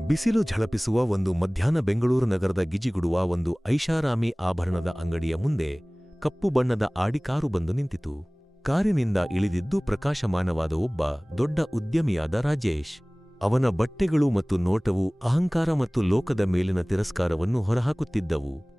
ಬಿಸಿಲು ಝಳಪಿಸುವ ಒಂದು ಮಧ್ಯಾಹ್ನ ಬೆಂಗಳೂರು ನಗರದ ಗಿಜಿಗುಡುವ ಒಂದು ಐಷಾರಾಮಿ ಆಭರಣದ ಅಂಗಡಿಯ ಮುಂದೆ ಕಪ್ಪು ಬಣ್ಣದ ಆಡಿ ಕಾರು ಬಂದು ನಿಂತಿತು. ಕಾರಿನಿಂದ ಇಳಿದಿದ್ದು ಪ್ರಕಾಶಮಾನವಾದ ಒಬ್ಬ ದೊಡ್ಡ ಉದ್ಯಮಿಯಾದ ರಾಜೇಶ್. ಅವನ ಬಟ್ಟೆಗಳು ಮತ್ತು ನೋಟವು ಅಹಂಕಾರ ಮತ್ತು ಲೋಕದ ಮೇಲಿನ ತಿರಸ್ಕಾರವನ್ನು ಹೊರಹಾಕುತ್ತಿದ್ದವು.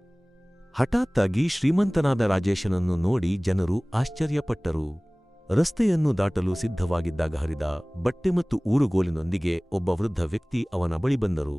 ಹಠಾತ್ತಾಗಿ ಶ್ರೀಮಂತನಾದ ರಾಜೇಶನನ್ನು ನೋಡಿ ಜನರು ಆಶ್ಚರ್ಯಪಟ್ಟರು. ರಸ್ತೆಯನ್ನು ದಾಟಲು ಸಿದ್ಧವಾಗಿದ್ದಾಗ ಹರಿದ ಬಟ್ಟೆ ಮತ್ತು ಊರುಗೋಲಿನೊಂದಿಗೆ ಒಬ್ಬ ವೃದ್ಧ ವ್ಯಕ್ತಿ ಅವನ ಬಳಿ ಬಂದರು.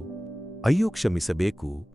ಅಯ್ಯೋ, ಕ್ಷಮಿಸಬೇಕು.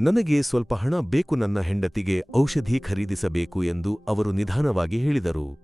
ನನಗೆ ಸ್ವಲ್ಪ ಹಣ ಬೇಕು, ನನ್ನ ಹೆಂಡತಿಗೆ ಔಷಧಿ ಖರೀದಿಸಬೇಕು ಎಂದು ಅವರು ನಿಧಾನವಾಗಿ ಹೇಳಿದರು.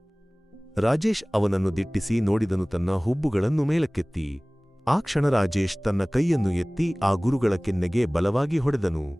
ರಾಜೇಶ್ ಅವನನ್ನು ದಿಟ್ಟಿಸಿ ನೋಡಿದನು ತನ್ನ ಹುಬ್ಬುಗಳನ್ನು ಮೇಲಕ್ಕೆತ್ತಿ. ಆ ಕ್ಷಣ ರಾಜೇಶ್ ತನ್ನ ಕೈಯನ್ನು ಎತ್ತಿ ಆ ಗುರುಗಳ ಕೆನ್ನೆಗೆ ಬಲವಾಗಿ ಹೊಡೆದನು.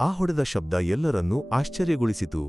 ಆ ಹೊಡೆದ ಶಬ್ದ ಎಲ್ಲರನ್ನೂ ಆಶ್ಚರ್ಯಗೊಳಿಸಿತು.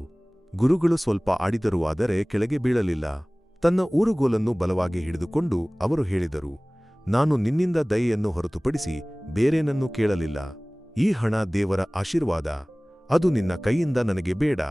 ಗುರುಗಳು ಸ್ವಲ್ಪ ಆಡಿದರೂ ಆದರೆ ಕೆಳಗೆ ಬೀಳಲಿಲ್ಲ. ತನ್ನ ಊರುಗೋಲನ್ನು ಬಲವಾಗಿ ಹಿಡಿದುಕೊಂಡು ಅವರು ಹೇಳಿದರು, ನಾನು ನಿನ್ನಿಂದ ದಯೆಯನ್ನು ಹೊರತುಪಡಿಸಿ ಬೇರೇನನ್ನೂ ಕೇಳಲಿಲ್ಲ. ಈ ಹಣ ದೇವರ ಆಶೀರ್ವಾದ. ಅದು ನಿನ್ನ ಕೈಯಿಂದ ನನಗೆ ಬೇಡ.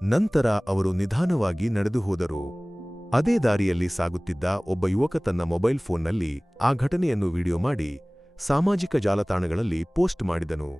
ನಂತರ ಅವರು ನಿಧಾನವಾಗಿ ನಡೆದು ಹೋದರು. ಅದೇ ದಾರಿಯಲ್ಲಿ ಸಾಗುತ್ತಿದ್ದ ಒಬ್ಬ ಯುವಕ ತನ್ನ ಮೊಬೈಲ್ ಫೋನ್ನಲ್ಲಿ ಆ ಘಟನೆಯನ್ನು ವಿಡಿಯೋ ಮಾಡಿ ಸಾಮಾಜಿಕ ಜಾಲತಾಣಗಳಲ್ಲಿ ಪೋಸ್ಟ್ ಮಾಡಿದನು.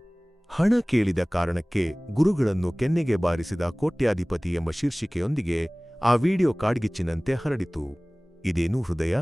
ಹಣ ಕೇಳಿದ ಕಾರಣಕ್ಕೆ ಗುರುಗಳನ್ನು ಕೆನ್ನೆಗೆ ಬಾರಿಸಿದ ಕೋಟ್ಯಾಧಿಪತಿ ಎಂಬ ಶೀರ್ಷಿಕೆಯೊಂದಿಗೆ ಆ ವಿಡಿಯೋ ಕಾಡ್ಗಿಚ್ಚಿನಂತೆ ಹರಡಿತು. ಇದೇನು ಹೃದಯ?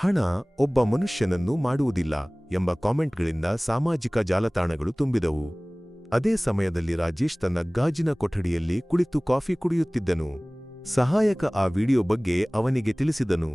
ಹಣ ಒಬ್ಬ ಮನುಷ್ಯನನ್ನು ಮಾಡುವುದಿಲ್ಲ ಎಂಬ ಕಾಮೆಂಟ್ಗಳಿಂದ ಸಾಮಾಜಿಕ ಜಾಲತಾಣಗಳು ತುಂಬಿದವು. ಅದೇ ಸಮಯದಲ್ಲಿ ರಾಜೇಶ್ ತನ್ನ ಗಾಜಿನ ಕೊಠಡಿಯಲ್ಲಿ ಕುಳಿತು ಕಾಫಿ ಕುಡಿಯುತ್ತಿದ್ದನು. ಸಹಾಯಕ ಆ ವಿಡಿಯೋ ಬಗ್ಗೆ ಅವನಿಗೆ ತಿಳಿಸಿದನು.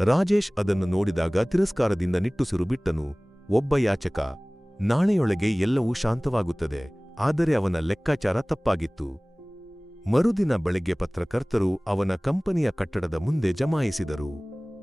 ರಾಜೇಶ್ ಅದನ್ನು ನೋಡಿದಾಗ ತಿರಸ್ಕಾರದಿಂದ ನಿಟ್ಟುಸಿರು ಬಿಟ್ಟನು. ಒಬ್ಬ ಯಾಚಕ. ನಾಳೆಯೊಳಗೆ ಎಲ್ಲವೂ ಶಾಂತವಾಗುತ್ತದೆ. ಆದರೆ ಅವನ ಲೆಕ್ಕಾಚಾರ ತಪ್ಪಾಗಿತ್ತು. ಮರುದಿನ ಬೆಳಗ್ಗೆ ಪತ್ರಕರ್ತರು ಅವನ ಕಂಪನಿಯ ಕಟ್ಟಡದ ಮುಂದೆ ಜಮಾಯಿಸಿದರು.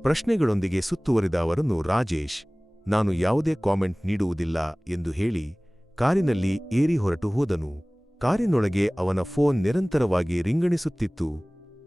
ಪ್ರಶ್ನೆಗಳೊಂದಿಗೆ ಸುತ್ತುವರಿದ ಅವರನ್ನು ರಾಜೇಶ್, ನಾನು ಯಾವುದೇ ಕಾಮೆಂಟ್ ನೀಡುವುದಿಲ್ಲ ಎಂದು ಹೇಳಿ ಕಾರಿನಲ್ಲಿ ಏರಿ ಹೊರಟು ಹೋದನು. ಕಾರಿನೊಳಗೆ ಅವನ ಫೋನ್ ನಿರಂತರವಾಗಿ ರಿಂಗಣಿಸುತ್ತಿತ್ತು.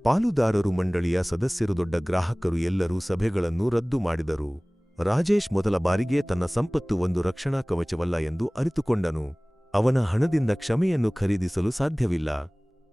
ಪಾಲುದಾರರು ಮಂಡಳಿಯ ಸದಸ್ಯರು ದೊಡ್ಡ ಗ್ರಾಹಕರು ಎಲ್ಲರೂ ಸಭೆಗಳನ್ನು ರದ್ದು ಮಾಡಿದರು. ರಾಜೇಶ್ ಮೊದಲ ಬಾರಿಗೆ ತನ್ನ ಸಂಪತ್ತು ಒಂದು ರಕ್ಷಣಾ ಕವಚವಲ್ಲ ಎಂದು ಅರಿತುಕೊಂಡನು. ಅವನ ಹಣದಿಂದ ಕ್ಷಮೆಯನ್ನು ಖರೀದಿಸಲು ಸಾಧ್ಯವಿಲ್ಲ.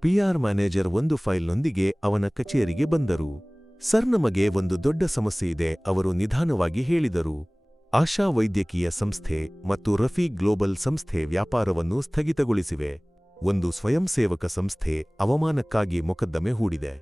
ಪಿಆರ್ ಮ್ಯಾನೇಜರ್ ಒಂದು ಫೈಲ್ನೊಂದಿಗೆ ಅವನ ಕಚೇರಿಗೆ ಬಂದರು. ಸರ್, ನಮಗೆ ಒಂದು ದೊಡ್ಡ ಸಮಸ್ಯೆ ಇದೆ, ಅವರು ನಿಧಾನವಾಗಿ ಹೇಳಿದರು. ಆಶಾ ವೈದ್ಯಕೀಯ ಸಂಸ್ಥೆ ಮತ್ತು ರಫಿ ಗ್ಲೋಬಲ್ ಸಂಸ್ಥೆ ವ್ಯಾಪಾರವನ್ನು ಸ್ಥಗಿತಗೊಳಿಸಿವೆ. ಒಂದು ಸ್ವಯಂಸೇವಕ ಸಂಸ್ಥೆ ಅವಮಾನಕ್ಕಾಗಿ ಮೊಕದ್ದಮೆ ಹೂಡಿದೆ.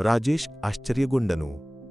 ರಾಜೇಶ್ ಆಶ್ಚರ್ಯಗೊಂಡನು.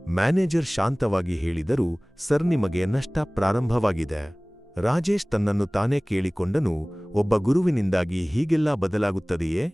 ಮ್ಯಾನೇಜರ್ ಶಾಂತವಾಗಿ ಹೇಳಿದರು, ಸರ್, ನಿಮಗೆ ನಷ್ಟ ಪ್ರಾರಂಭವಾಗಿದೆ. ರಾಜೇಶ್ ತನ್ನನ್ನು ತಾನೇ ಕೇಳಿಕೊಂಡನು, ಒಬ್ಬ ಗುರುವಿನಿಂದಾಗಿ ಹೀಗೆಲ್ಲ ಬದಲಾಗುತ್ತದೆಯೇ?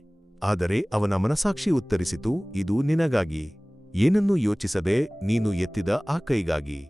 ಆದರೆ ಅವನ ಮನಸಾಕ್ಷಿ ಉತ್ತರಿಸಿತು, ಇದು ನಿನಗಾಗಿ. ಏನನ್ನೂ ಯೋಚಿಸದೆ ನೀನು ಎತ್ತಿದ ಆ ಕೈಗಾಗಿ.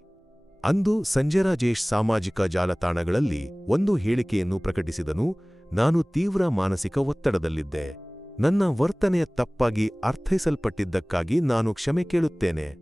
ಅಂದು ಸಂಜಯ ರಾಜೇಶ್ ಸಾಮಾಜಿಕ ಜಾಲತಾಣಗಳಲ್ಲಿ ಒಂದು ಹೇಳಿಕೆಯನ್ನು ಪ್ರಕಟಿಸಿದನು, ನಾನು ತೀವ್ರ ಮಾನಸಿಕ ಒತ್ತಡದಲ್ಲಿದ್ದೆ. ನನ್ನ ವರ್ತನೆಯ ತಪ್ಪಾಗಿ ಅರ್ಥೈಸಲ್ಪಟ್ಟಿದ್ದಕ್ಕಾಗಿ ನಾನು ಕ್ಷಮೆ ಕೇಳುತ್ತೇನೆ.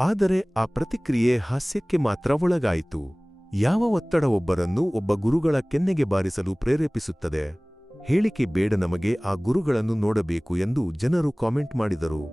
ಆದರೆ ಆ ಪ್ರತಿಕ್ರಿಯೆ ಹಾಸ್ಯಕ್ಕೆ ಮಾತ್ರ ಒಳಗಾಯಿತು. ಯಾವ ಒತ್ತಡ ಒಬ್ಬರನ್ನು ಒಬ್ಬ ಗುರುಗಳ ಕೆನ್ನೆಗೆ ಬಾರಿಸಲು ಪ್ರೇರೇಪಿಸುತ್ತದೆ? ಹೇಳಿಕೆ ಬೇಡ ನಮಗೆ ಆ ಗುರುಗಳನ್ನು ನೋಡಬೇಕು ಎಂದು ಜನರು ಕಾಮೆಂಟ್ ಮಾಡಿದರು.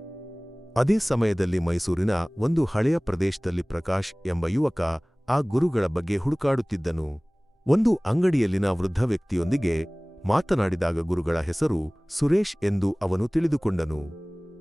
ಅದೇ ಸಮಯದಲ್ಲಿ ಮೈಸೂರಿನ ಒಂದು ಹಳೆಯ ಪ್ರದೇಶದಲ್ಲಿ ಪ್ರಕಾಶ್ ಎಂಬ ಯುವಕ ಆ ಗುರುಗಳ ಬಗ್ಗೆ ಹುಡುಕಾಡುತ್ತಿದ್ದನು. ಒಂದು ಅಂಗಡಿಯಲ್ಲಿನ ವೃದ್ಧ ವ್ಯಕ್ತಿಯೊಂದಿಗೆ ಮಾತನಾಡಿದಾಗ ಗುರುಗಳ ಹೆಸರು ಸುರೇಶ್ ಎಂದು ಅವನು ತಿಳಿದುಕೊಂಡನು.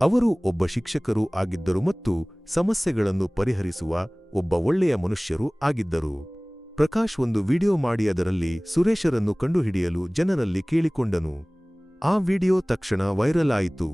ಅವರು ಒಬ್ಬ ಶಿಕ್ಷಕರೂ ಆಗಿದ್ದರು ಮತ್ತು ಸಮಸ್ಯೆಗಳನ್ನು ಪರಿಹರಿಸುವ ಒಬ್ಬ ಒಳ್ಳೆಯ ಮನುಷ್ಯರೂ ಆಗಿದ್ದರು. ಪ್ರಕಾಶ್ ಒಂದು ವಿಡಿಯೋ ಮಾಡಿ ಅದರಲ್ಲಿ ಸುರೇಶರನ್ನು ಕಂಡುಹಿಡಿಯಲು ಜನರಲ್ಲಿ ಕೇಳಿಕೊಂಡನು. ಆ ವಿಡಿಯೋ ತಕ್ಷಣ ವೈರಲ್ ಆಯಿತು.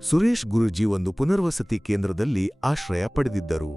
ಸುರೇಶ್ ಗುರುಜಿ ಒಂದು ಪುನರ್ವಸತಿ ಕೇಂದ್ರದಲ್ಲಿ ಆಶ್ರಯ ಪಡೆದಿದ್ದರು.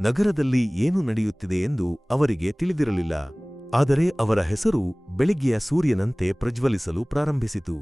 ನಗರದಲ್ಲಿ ಏನು ನಡೆಯುತ್ತಿದೆ ಎಂದು ಅವರಿಗೆ ತಿಳಿದಿರಲಿಲ್ಲ. ಆದರೆ ಅವರ ಹೆಸರು ಬೆಳಿಗ್ಗೆಯ ಸೂರ್ಯನಂತೆ ಪ್ರಜ್ವಲಿಸಲು ಪ್ರಾರಂಭಿಸಿತು.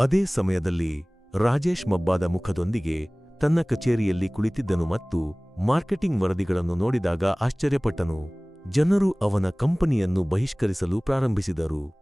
ಅದೇ ಸಮಯದಲ್ಲಿ ರಾಜೇಶ್ ಮಬ್ಬಾದ ಮುಖದೊಂದಿಗೆ ತನ್ನ ಕಚೇರಿಯಲ್ಲಿ ಕುಳಿತಿದ್ದನು ಮತ್ತು ಮಾರ್ಕೆಟಿಂಗ್ ವರದಿಗಳನ್ನು ನೋಡಿದಾಗ ಆಶ್ಚರ್ಯಪಟ್ಟನು. ಜನರು ಅವನ ಕಂಪನಿಯನ್ನು ಬಹಿಷ್ಕರಿಸಲು ಪ್ರಾರಂಭಿಸಿದರು.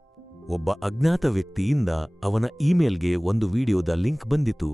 ಒಬ್ಬ ಅಜ್ಞಾತ ವ್ಯಕ್ತಿಯಿಂದ ಅವನ ಇಮೇಲ್ಗೆ ಒಂದು ವಿಡಿಯೋದ ಲಿಂಕ್ ಬಂದಿತು.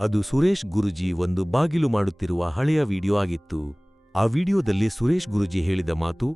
ಅದು ಸುರೇಶ್ ಗುರುಜಿ ಒಂದು ಬಾಗಿಲು ಮಾಡುತ್ತಿರುವ ಹಳೆಯ ವಿಡಿಯೋ ಆಗಿತ್ತು. ಆ ವಿಡಿಯೋದಲ್ಲಿ ಸುರೇಶ್ ಗುರುಜಿ ಹೇಳಿದ ಮಾತು,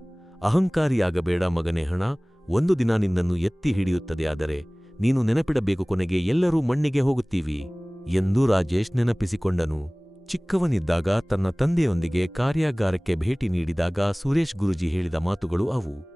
ಅಹಂಕಾರಿಯಾಗಬೇಡ ಮಗನೇ ಹಣ, ಒಂದು ದಿನ ನಿನ್ನನ್ನು ಎತ್ತಿ ಹಿಡಿಯುತ್ತದೆ, ಆದರೆ ನೀನು ನೆನಪಿಡಬೇಕು ಕೊನೆಗೆ ಎಲ್ಲರೂ ಮಣ್ಣಿಗೆ ಹೋಗುತ್ತೀವಿ ಎಂದು ರಾಜೇಶ್ ನೆನಪಿಸಿಕೊಂಡನು. ಚಿಕ್ಕವನಿದ್ದಾಗ ತನ್ನ ತಂದೆಯೊಂದಿಗೆ ಕಾರ್ಯಾಗಾರಕ್ಕೆ ಭೇಟಿ ನೀಡಿದಾಗ ಸುರೇಶ್ ಗುರುಜಿ ಹೇಳಿದ ಮಾತುಗಳು ಅವು.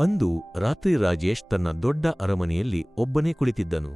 ಅಂದು ರಾತ್ರಿ ರಾಜೇಶ್ ತನ್ನ ದೊಡ್ಡ ಅರಮನೆಯಲ್ಲಿ ಒಬ್ಬನೇ ಕುಳಿತಿದ್ದನು.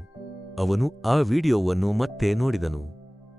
ಅವನು ಆ ವಿಡಿಯೋವನ್ನು ಮತ್ತೆ ನೋಡಿದನು.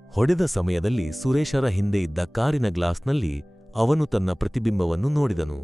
ಹೊಡೆದ ಸಮಯದಲ್ಲಿ ಸುರೇಶರ ಹಿಂದೆ ಇದ್ದ ಕಾರಿನ ಗ್ಲಾಸ್ನಲ್ಲಿ ಅವನು ತನ್ನ ಪ್ರತಿಬಿಂಬವನ್ನು ನೋಡಿದನು.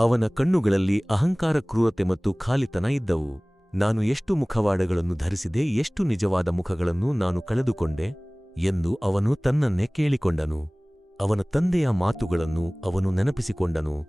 ಅವನ ಕಣ್ಣುಗಳಲ್ಲಿ ಅಹಂಕಾರ, ಕ್ರೂರತೆ ಮತ್ತು ಖಾಲಿತನ ಇದ್ದವು. ನಾನು ಎಷ್ಟು ಮುಖವಾಡಗಳನ್ನು ಧರಿಸಿದೆ, ಎಷ್ಟು ನಿಜವಾದ ಮುಖಗಳನ್ನು ನಾನು ಕಳೆದುಕೊಂಡೆ? ಎಂದು ಅವನು ತನ್ನನ್ನೇ ಕೇಳಿಕೊಂಡನು. ಅವನ ತಂದೆಯ ಮಾತುಗಳನ್ನು ಅವನು ನೆನಪಿಸಿಕೊಂಡನು.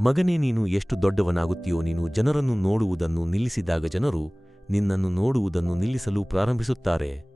ಮಗನೇ, ನೀನು ಎಷ್ಟು ದೊಡ್ಡವನಾಗುತ್ತೀಯೋ ನೀನು ಜನರನ್ನು ನೋಡುವುದನ್ನು ನಿಲ್ಲಿಸಿದಾಗ ಜನರು ನಿನ್ನನ್ನು ನೋಡುವುದನ್ನು ನಿಲ್ಲಿಸಲು ಪ್ರಾರಂಭಿಸುತ್ತಾರೆ.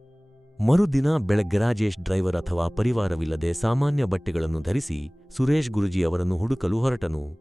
ಮರುದಿನ ಬೆಳಗ್ಗೆ ರಾಜೇಶ್ ಡ್ರೈವರ್ ಅಥವಾ ಪರಿವಾರವಿಲ್ಲದೆ ಸಾಮಾನ್ಯ ಬಟ್ಟೆಗಳನ್ನು ಧರಿಸಿ ಸುರೇಶ್ ಗುರುಜಿ ಅವರನ್ನು ಹುಡುಕಲು ಹೊರಟನು.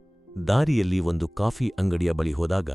ದಾರಿಯಲ್ಲಿ ಒಂದು ಕಾಫಿ ಅಂಗಡಿಯ ಬಳಿ ಹೋದಾಗ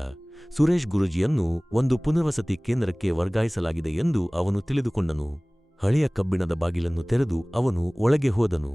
ಸುರೇಶ್ ಗುರುಜಿಯನ್ನು ಒಂದು ಪುನರ್ವಸತಿ ಕೇಂದ್ರಕ್ಕೆ ವರ್ಗಾಯಿಸಲಾಗಿದೆ ಎಂದು ಅವನು ತಿಳಿದುಕೊಂಡನು. ಹಳೆಯ ಕಬ್ಬಿಣದ ಬಾಗಿಲನ್ನು ತೆರೆದು ಅವನು ಒಳಗೆ ಹೋದನು.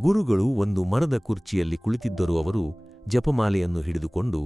ಗುರುಗಳು ಒಂದು ಮರದ ಕುರ್ಚಿಯಲ್ಲಿ ಕುಳಿತಿದ್ದರೂ ಅವರು ಜಪಮಾಲೆಯನ್ನು ಹಿಡಿದುಕೊಂಡು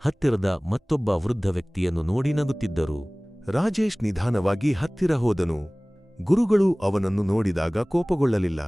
ಹತ್ತಿರದ ಮತ್ತೊಬ್ಬ ವೃದ್ಧ ವ್ಯಕ್ತಿಯನ್ನು ನೋಡಿ ನಗುತ್ತಿದ್ದರು. ರಾಜೇಶ್ ನಿಧಾನವಾಗಿ ಹತ್ತಿರ ಹೋದನು. ಗುರುಗಳು ಅವನನ್ನು ನೋಡಿದಾಗ ಕೋಪಗೊಳ್ಳಲಿಲ್ಲ.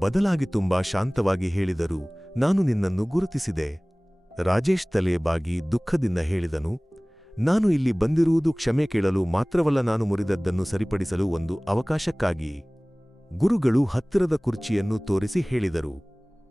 ಬದಲಾಗಿ ತುಂಬಾ ಶಾಂತವಾಗಿ ಹೇಳಿದರು, ನಾನು ನಿನ್ನನ್ನು ಗುರುತಿಸಿದೆ. ರಾಜೇಶ್ ತಲೆ ಬಾಗಿ ದುಃಖದಿಂದ ಹೇಳಿದನು ನಾನು ಇಲ್ಲಿ ಬಂದಿರುವುದು ಕ್ಷಮೆ ಕೇಳಲು ಮಾತ್ರವಲ್ಲ ನಾನು ಮುರಿದದ್ದನ್ನು ಸರಿಪಡಿಸಲು ಒಂದು ಅವಕಾಶಕ್ಕಾಗಿ. ಗುರುಗಳು ಹತ್ತಿರದ ಕುರ್ಚಿಯನ್ನು ತೋರಿಸಿ ಹೇಳಿದರು.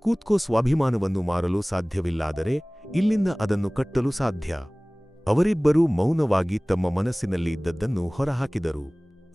ಕೂತ್ಕೋ ಸ್ವಾಭಿಮಾನವನ್ನು ಮಾರಲು ಸಾಧ್ಯವಿಲ್ಲಾದರೆ ಇಲ್ಲಿಂದ ಅದನ್ನು ಕಟ್ಟಲು ಸಾಧ್ಯ. ಅವರಿಬ್ಬರೂ ಮೌನವಾಗಿ ತಮ್ಮ ಮನಸ್ಸಿನಲ್ಲಿ ಇದ್ದದ್ದನ್ನು ಹೊರಹಾಕಿದರು.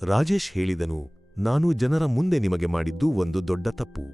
ರಾಜೇಶ್ ಹೇಳಿದನು, ನಾನು ಜನರ ಮುಂದೆ ನಿಮಗೆ ಮಾಡಿದ್ದು ಒಂದು ದೊಡ್ಡ ತಪ್ಪು.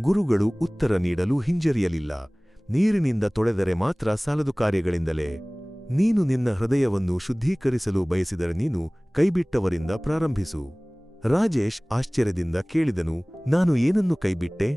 ಗುರುಗಳು ಉತ್ತರ ನೀಡಲು ಹಿಂಜರಿಯಲಿಲ್ಲ. ನೀರಿನಿಂದ ತೊಳೆದರೆ ಮಾತ್ರ ಸಾಲದು ಕಾರ್ಯಗಳಿಂದಲೇ. ನೀನು ನಿನ್ನ ಹೃದಯವನ್ನು ಶುದ್ಧೀಕರಿಸಲು ಬಯಸಿದರೆ ನೀನು ಕೈಬಿಟ್ಟವರಿಂದ ಪ್ರಾರಂಭಿಸು. ರಾಜೇಶ್ ಆಶ್ಚರ್ಯದಿಂದ ಕೇಳಿದನು, ನಾನು ಏನನ್ನು ಕೈಬಿಟ್ಟೆ?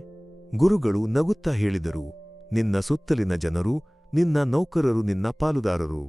ಗುರುಗಳು ನಗುತ್ತಾ ಹೇಳಿದರು, ನಿನ್ನ ಸುತ್ತಲಿನ ಜನರು, ನಿನ್ನ ನೌಕರರು, ನಿನ್ನ ಪಾಲುದಾರರು,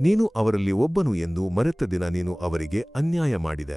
ನೀನು ಅವರಲ್ಲಿ ಒಬ್ಬನು ಎಂದು ಮರೆತ ದಿನ ನೀನು ಅವರಿಗೆ ಅನ್ಯಾಯ ಮಾಡಿದ.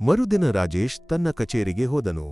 ಮರುದಿನ ರಾಜೇಶ್ ತನ್ನ ಕಚೇರಿಗೆ ಹೋದನು.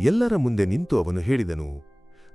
ಎಲ್ಲರ ಮುಂದೆ ನಿಂತು ಅವನು ಹೇಳಿದನು,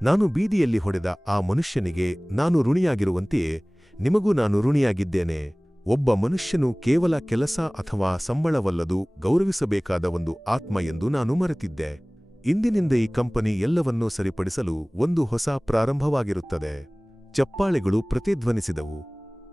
ನಾನು ಬೀದಿಯಲ್ಲಿ ಹೊಡೆದ ಆ ಮನುಷ್ಯನಿಗೆ ನಾನು ಋಣಿಯಾಗಿರುವಂತೆಯೇ ನಿಮಗೂ ನಾನು ಋಣಿಯಾಗಿದ್ದೇನೆ. ಒಬ್ಬ ಮನುಷ್ಯನು ಕೇವಲ ಕೆಲಸ ಅಥವಾ ಸಂಬಳವಲ್ಲದು ಗೌರವಿಸಬೇಕಾದ ಒಂದು ಆತ್ಮ ಎಂದು ನಾನು ಮರೆತಿದ್ದೆ. ಇಂದಿನಿಂದ ಈ ಕಂಪನಿ ಎಲ್ಲವನ್ನೂ ಸರಿಪಡಿಸಲು ಒಂದು ಹೊಸ ಪ್ರಾರಂಭವಾಗಿರುತ್ತದೆ. ಚಪ್ಪಾಳೆಗಳು ಪ್ರತಿಧ್ವನಿಸಿದವು.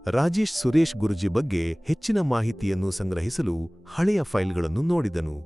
ರಾಜೇಶ್ ಸುರೇಶ್ ಗುರುಜಿ ಬಗ್ಗೆ ಹೆಚ್ಚಿನ ಮಾಹಿತಿಯನ್ನು ಸಂಗ್ರಹಿಸಲು ಹಳೆಯ ಫೈಲ್ಗಳನ್ನು ನೋಡಿದನು.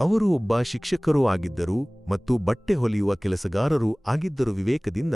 ಅವರು ಒಬ್ಬ ಶಿಕ್ಷಕರೂ ಆಗಿದ್ದರು ಮತ್ತು ಬಟ್ಟೆ ಹೊಲಿಯುವ ಕೆಲಸಗಾರರೂ ಆಗಿದ್ದರು. ವಿವೇಕದಿಂದ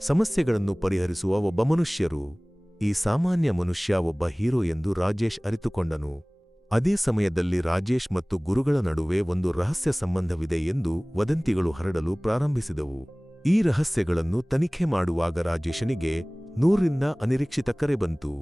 ಸಮಸ್ಯೆಗಳನ್ನು ಪರಿಹರಿಸುವ ಒಬ್ಬ ಮನುಷ್ಯರು. ಈ ಸಾಮಾನ್ಯ ಮನುಷ್ಯ ಒಬ್ಬ ಹೀರೋ ಎಂದು ರಾಜೇಶ್ ಅರಿತುಕೊಂಡನು. ಅದೇ ಸಮಯದಲ್ಲಿ ರಾಜೇಶ್ ಮತ್ತು ಗುರುಗಳ ನಡುವೆ ಒಂದು ರಹಸ್ಯ ಸಂಬಂಧವಿದೆ ಎಂದು ವದಂತಿಗಳು ಹರಡಲು ಪ್ರಾರಂಭಿಸಿದವು. ಈ ರಹಸ್ಯಗಳನ್ನು ತನಿಖೆ ಮಾಡುವಾಗ ರಾಜೇಶನಿಗೆ ನೂರಿಂದ ಅನಿರೀಕ್ಷಿತ ಕರೆ ಬಂತು.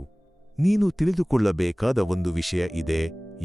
ನೀನು ತಿಳಿದುಕೊಳ್ಳಬೇಕಾದ ಒಂದು ವಿಷಯ ಇದೆ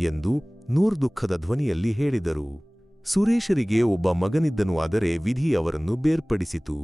ಎಂದು ನೂರ್ ದುಃಖದ ಧ್ವನಿಯಲ್ಲಿ ಹೇಳಿದರು. ಸುರೇಶರಿಗೆ ಒಬ್ಬ ಮಗನಿದ್ದನು, ಆದರೆ ವಿಧಿ ಅವರನ್ನು ಬೇರ್ಪಡಿಸಿತು.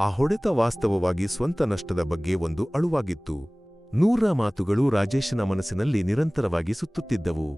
ಆ ಹೊಡೆತ ವಾಸ್ತವವಾಗಿ ಸ್ವಂತ ನಷ್ಟದ ಬಗ್ಗೆ ಒಂದು ಅಳುವಾಗಿತ್ತು. ನೂರ ಮಾತುಗಳು ರಾಜೇಶನ ಮನಸ್ಸಿನಲ್ಲಿ ನಿರಂತರವಾಗಿ ಸುತ್ತುತ್ತಿದ್ದವು.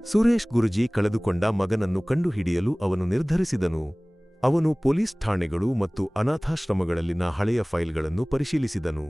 ಸುರೇಶ್ ಗುರುಜಿ ಕಳೆದುಕೊಂಡ ಮಗನನ್ನು ಕಂಡುಹಿಡಿಯಲು ಅವನು ನಿರ್ಧರಿಸಿದನು. ಅವನು ಪೊಲೀಸ್ ಠಾಣೆಗಳು ಮತ್ತು ಅನಾಥಾಶ್ರಮಗಳಲ್ಲಿನ ಹಳೆಯ ಫೈಲ್ಗಳನ್ನು ಪರಿಶೀಲಿಸಿದನು.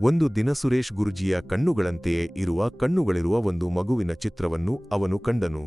ಒಂದು ದಿನ ಸುರೇಶ್ ಗುರುಜಿಯ ಕಣ್ಣುಗಳಂತೆಯೇ ಇರುವ ಕಣ್ಣುಗಳಿರುವ ಒಂದು ಮಗುವಿನ ಚಿತ್ರವನ್ನು ಅವನು ಕಂಡನು.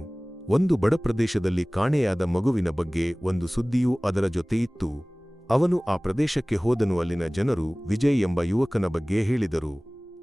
ಒಂದು ಬಡ ಪ್ರದೇಶದಲ್ಲಿ ಕಾಣೆಯಾದ ಮಗುವಿನ ಬಗ್ಗೆ ಒಂದು ಸುದ್ದಿಯೂ ಅದರ ಜೊತೆ ಇತ್ತು ಅವನು ಆ ಪ್ರದೇಶಕ್ಕೆ ಹೋದನು. ಅಲ್ಲಿನ ಜನರು ವಿಜಯ್ ಎಂಬ ಯುವಕನ ಬಗ್ಗೆ ಹೇಳಿದರು.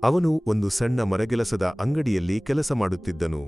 ಅವನು ಒಂದು ಸಣ್ಣ ಮರಗೆಲಸದ ಅಂಗಡಿಯಲ್ಲಿ ಕೆಲಸ ಮಾಡುತ್ತಿದ್ದನು.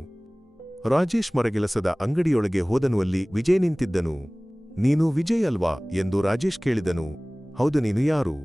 ರಾಜೇಶ್ ಮರಗೆಲಸದ ಅಂಗಡಿಯೊಳಗೆ ಹೋದನು. ಅಲ್ಲಿ ವಿಜಯ್ ನಿಂತಿದ್ದನು. ನೀನು ವಿಜಯ್ ಅಲ್ವಾ? ಎಂದು ರಾಜೇಶ್ ಕೇಳಿದನು. ಹೌದು, ನೀನು ಯಾರು?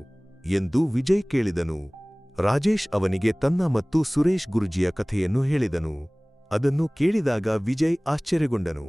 ಎಂದು ವಿಜಯ್ ಕೇಳಿದನು. ರಾಜೇಶ್ ಅವನಿಗೆ ತನ್ನ ಮತ್ತು ಸುರೇಶ್ ಗುರುಜಿಯ ಕಥೆಯನ್ನು ಹೇಳಿದನು. ಅದನ್ನು ಕೇಳಿದಾಗ ವಿಜಯ್ ಆಶ್ಚರ್ಯಗೊಂಡನು.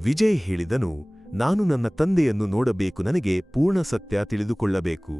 ವಿಜಯ್ ಹೇಳಿದನು ನಾನು ನನ್ನ ತಂದೆಯನ್ನು ನೋಡಬೇಕು, ನನಗೆ ಪೂರ್ಣ ಸತ್ಯ ತಿಳಿದುಕೊಳ್ಳಬೇಕು.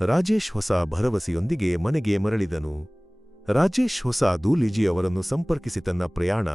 ರಾಜೇಶ್ ಹೊಸ ಭರವಸೆಯೊಂದಿಗೆ ಮನೆಗೆ ಮರಳಿದನು. ರಾಜೇಶ್ ಹೊಸ ದೂಲಿಜಿ ಅವರನ್ನು ಸಂಪರ್ಕಿಸಿ ತನ್ನ ಪ್ರಯಾಣ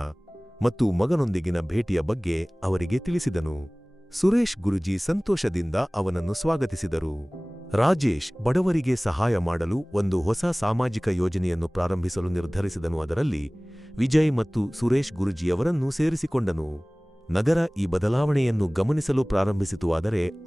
ಮತ್ತು ಮಗನೊಂದಿಗಿನ ಭೇಟಿಯ ಬಗ್ಗೆ ಅವರಿಗೆ ತಿಳಿಸಿದನು. ಸುರೇಶ್ ಗುರುಜಿ ಸಂತೋಷದಿಂದ ಅವನನ್ನು ಸ್ವಾಗತಿಸಿದರು. ರಾಜೇಶ್ ಬಡವರಿಗೆ ಸಹಾಯ ಮಾಡಲು ಒಂದು ಹೊಸ ಸಾಮಾಜಿಕ ಯೋಜನೆಯನ್ನು ಪ್ರಾರಂಭಿಸಲು ನಿರ್ಧರಿಸಿದನು. ಅದರಲ್ಲಿ ವಿಜಯ್ ಮತ್ತು ಸುರೇಶ್ ಗುರುಜಿಯವರನ್ನು ಸೇರಿಸಿಕೊಂಡನು. ನಗರ ಈ ಬದಲಾವಣೆಯನ್ನು ಗಮನಿಸಲು ಪ್ರಾರಂಭಿಸಿತು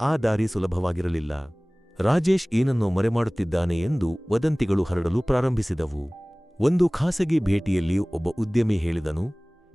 ಆ ದಾರಿ ಸುಲಭವಾಗಿರಲಿಲ್ಲ. ರಾಜೇಶ್ ಏನನ್ನೋ ಮರೆಮಾಡುತ್ತಿದ್ದಾನೆ ಎಂದು ವದಂತಿಗಳು ಹರಡಲು ಪ್ರಾರಂಭಿಸಿದವು. ಒಂದು ಖಾಸಗಿ ಭೇಟಿಯಲ್ಲಿ ಒಬ್ಬ ಉದ್ಯಮಿ ಹೇಳಿದನು,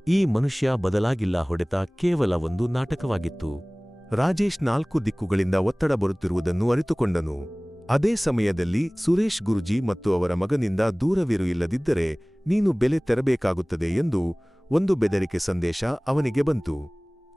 ಈ ಮನುಷ್ಯ ಬದಲಾಗಿಲ್ಲ ಹೊಡೆತ ಕೇವಲ ಒಂದು ನಾಟಕವಾಗಿತ್ತು. ರಾಜೇಶ್ ನಾಲ್ಕು ದಿಕ್ಕುಗಳಿಂದ ಒತ್ತಡ ಬರುತ್ತಿರುವುದನ್ನು ಅರಿತುಕೊಂಡನು. ಅದೇ ಸಮಯದಲ್ಲಿ ಸುರೇಶ್ ಗುರುಜಿ ಮತ್ತು ಅವರ ಮಗನಿಂದ ದೂರವಿರು ಇಲ್ಲದಿದ್ದರೆ ನೀನು ಬೆಲೆ ತೆರಬೇಕಾಗುತ್ತದೆ ಎಂದು ಒಂದು ಬೆದರಿಕೆ ಸಂದೇಶ ಅವನಿಗೆ ಬಂತು.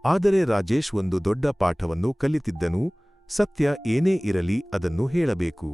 ಆದರೆ ರಾಜೇಶ್ ಒಂದು ದೊಡ್ಡ ಪಾಠವನ್ನು ಕಲಿತಿದ್ದನು, ಸತ್ಯ ಏನೇ ಇರಲಿ ಅದನ್ನು ಹೇಳಬೇಕು.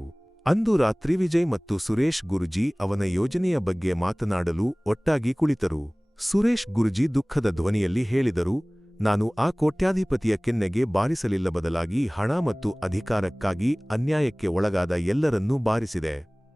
ಅಂದು ರಾತ್ರಿ ವಿಜಯ್ ಮತ್ತು ಸುರೇಶ್ ಗುರುಜಿ ಅವನ ಯೋಜನೆಯ ಬಗ್ಗೆ ಮಾತನಾಡಲು ಒಟ್ಟಾಗಿ ಕುಳಿತರು. ಸುರೇಶ್ ಗುರುಜಿ ದುಃಖದ ಧ್ವನಿಯಲ್ಲಿ ಹೇಳಿದರು, ನಾನು ಆ ಕೋಟ್ಯಾಧಿಪತಿಯ ಕೆನ್ನೆಗೆ ಬಾರಿಸಲಿಲ್ಲ ಬದಲಾಗಿ ಹಣ ಮತ್ತು ಅಧಿಕಾರಕ್ಕಾಗಿ ಅನ್ಯಾಯಕ್ಕೆ ಒಳಗಾದ ಎಲ್ಲರನ್ನೂ ಬಾರಿಸಿದೆ.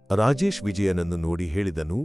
ರಾಜೇಶ್ ವಿಜಯನನ್ನು ನೋಡಿ ಹೇಳಿದನು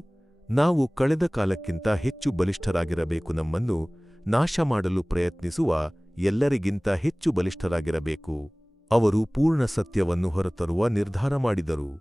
ನಾವು ಕಳೆದ ಕಾಲಕ್ಕಿಂತ ಹೆಚ್ಚು ಬಲಿಷ್ಠರಾಗಿರಬೇಕು ನಮ್ಮನ್ನು ನಾಶ ಮಾಡಲು ಪ್ರಯತ್ನಿಸುವ ಎಲ್ಲರಿಗಿಂತ ಹೆಚ್ಚು ಬಲಿಷ್ಠರಾಗಿರಬೇಕು. ಅವರು ಪೂರ್ಣ ಸತ್ಯವನ್ನು ಹೊರತರುವ ನಿರ್ಧಾರ ಮಾಡಿದರು.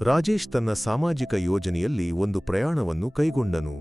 ರಾಜೇಶ್ ತನ್ನ ಸಾಮಾಜಿಕ ಯೋಜನೆಯಲ್ಲಿ ಒಂದು ಪ್ರಯಾಣವನ್ನು ಕೈಗೊಂಡನು.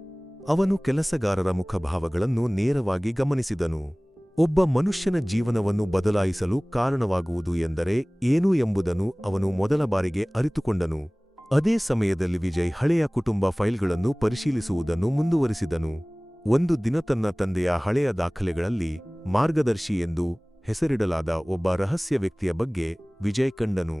ಅವನು ಕೆಲಸಗಾರರ ಮುಖಭಾವಗಳನ್ನು ನೇರವಾಗಿ ಗಮನಿಸಿದನು. ಒಬ್ಬ ಮನುಷ್ಯನ ಜೀವನವನ್ನು ಬದಲಾಯಿಸಲು ಕಾರಣವಾಗುವುದು ಎಂದರೆ ಏನು ಎಂಬುದನ್ನು ಅವನು ಮೊದಲ ಬಾರಿಗೆ ಅರಿತುಕೊಂಡನು. ಅದೇ ಸಮಯದಲ್ಲಿ ವಿಜಯ್ ಹಳೆಯ ಕುಟುಂಬ ಫೈಲ್ಗಳನ್ನು ಪರಿಶೀಲಿಸುವುದನ್ನು ಮುಂದುವರಿಸಿದನು. ಒಂದು ದಿನ ತನ್ನ ತಂದೆಯ ಹಳೆಯ ದಾಖಲೆಗಳಲ್ಲಿ ಮಾರ್ಗದರ್ಶಿ ಎಂದು ಹೆಸರಿಡಲಾದ ಒಬ್ಬ ರಹಸ್ಯ ವ್ಯಕ್ತಿಯ ಬಗ್ಗೆ ವಿಜಯ್ ಕಂಡನು.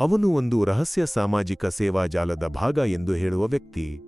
ಅವನು ಒಂದು ರಹಸ್ಯ ಸಾಮಾಜಿಕ ಸೇವಾ ಜಾಲದ ಭಾಗ ಎಂದು ಹೇಳುವ ವ್ಯಕ್ತಿ.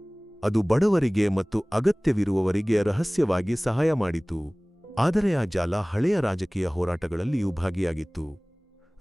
ಅದು ಬಡವರಿಗೆ ಮತ್ತು ಅಗತ್ಯವಿರುವವರಿಗೆ ರಹಸ್ಯವಾಗಿ ಸಹಾಯ ಮಾಡಿತು. ಆದರೆ ಆ ಜಾಲ ಹಳೆಯ ರಾಜಕೀಯ ಹೋರಾಟಗಳಲ್ಲಿಯೂ ಭಾಗಿಯಾಗಿತ್ತು.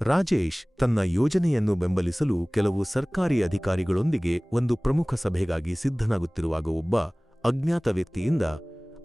ರಾಜೇಶ್ ತನ್ನ ಯೋಜನೆಯನ್ನು ಬೆಂಬಲಿಸಲು ಕೆಲವು ಸರ್ಕಾರಿ ಅಧಿಕಾರಿಗಳೊಂದಿಗೆ ಒಂದು ಪ್ರಮುಖ ಸಭೆಗಾಗಿ ಸಿದ್ಧನಾಗುತ್ತಿರುವಾಗ ಒಬ್ಬ ಅಜ್ಞಾತ ವ್ಯಕ್ತಿಯಿಂದ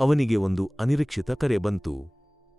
ಅವನಿಗೆ ಒಂದು ಅನಿರೀಕ್ಷಿತ ಕರೆ ಬಂತು.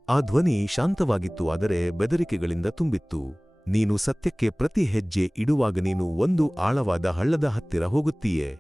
ಆ ಧ್ವನಿ ಶಾಂತವಾಗಿತ್ತು, ಆದರೆ ಬೆದರಿಕೆಗಳಿಂದ ತುಂಬಿತ್ತು. ನೀನು ಸತ್ಯಕ್ಕೆ ಪ್ರತಿ ಹೆಜ್ಜೆ ಇಡುವಾಗ ನೀನು ಒಂದು ಆಳವಾದ ಹಳ್ಳದ ಹತ್ತಿರ ಹೋಗುತ್ತೀಯೆ.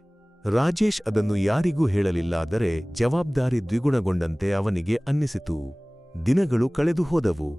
ರಾಜೇಶ್ ಅದನ್ನು ಯಾರಿಗೂ ಹೇಳಲಿಲ್ಲ, ಆದರೆ ಜವಾಬ್ದಾರಿ ದ್ವಿಗುಣಗೊಂಡಂತೆ ಅವನಿಗೆ ಅನ್ನಿಸಿತು. ದಿನಗಳು ಕಳೆದು ಹೋದವು.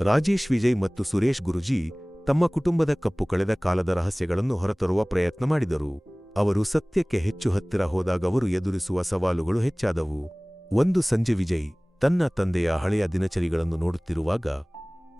ರಾಜೇಶ್ ವಿಜಯ್ ಮತ್ತು ಸುರೇಶ್ ಗುರುಜಿ ತಮ್ಮ ಕುಟುಂಬದ ಕಪ್ಪು ಕಳೆದ ಕಾಲದ ರಹಸ್ಯಗಳನ್ನು ಹೊರತರುವ ಪ್ರಯತ್ನ ಮಾಡಿದರು. ಅವರು ಸತ್ಯಕ್ಕೆ ಹೆಚ್ಚು ಹತ್ತಿರ ಹೋದಾಗ ಅವರು ಎದುರಿಸುವ ಸವಾಲುಗಳು ಹೆಚ್ಚಾದವು. ಒಂದು ಸಂಜೆ ವಿಜಯ್ ತನ್ನ ತಂದೆಯ ಹಳೆಯ ದಿನಚರಿಗಳನ್ನು ನೋಡುತ್ತಿರುವಾಗ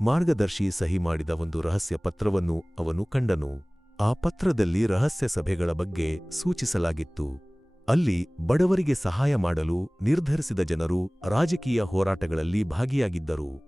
ಮಾರ್ಗದರ್ಶಿ ಸಹಿ ಮಾಡಿದ ಒಂದು ರಹಸ್ಯ ಪತ್ರವನ್ನು ಅವನು ಕಂಡನು. ಆ ಪತ್ರದಲ್ಲಿ ರಹಸ್ಯ ಸಭೆಗಳ ಬಗ್ಗೆ ಸೂಚಿಸಲಾಗಿತ್ತು. ಅಲ್ಲಿ ಬಡವರಿಗೆ ಸಹಾಯ ಮಾಡಲು ನಿರ್ಧರಿಸಿದ ಜನರು ರಾಜಕೀಯ ಹೋರಾಟಗಳಲ್ಲಿ ಭಾಗಿಯಾಗಿದ್ದರು.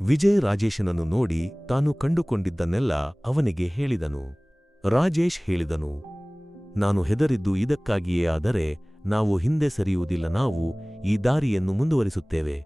ವಿಜಯ್ ರಾಜೇಶನನ್ನು ನೋಡಿ ತಾನು ಕಂಡುಕೊಂಡಿದ್ದನ್ನೆಲ್ಲ ಅವನಿಗೆ ಹೇಳಿದನು. ರಾಜೇಶ್ ಹೇಳಿದನು, ನಾನು ಹೆದರಿದ್ದು ಇದಕ್ಕಾಗಿಯೇ ಆದರೆ ನಾವು ಹಿಂದೆ ಸರಿಯುವುದಿಲ್ಲ, ನಾವು ಈ ದಾರಿಯನ್ನು ಮುಂದುವರಿಸುತ್ತೇವೆ.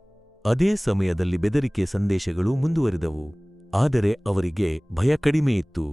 ಅದೇ ಸಮಯದಲ್ಲಿ ಬೆದರಿಕೆ ಸಂದೇಶಗಳು ಮುಂದುವರಿದವು. ಆದರೆ ಅವರಿಗೆ ಭಯ ಕಡಿಮೆಯಿತ್ತು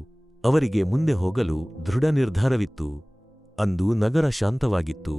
ಅವರಿಗೆ ಮುಂದೆ ಹೋಗಲು ದೃಢ ನಿರ್ಧಾರವಿತ್ತು. ಅಂದು ನಗರ ಶಾಂತವಾಗಿತ್ತು.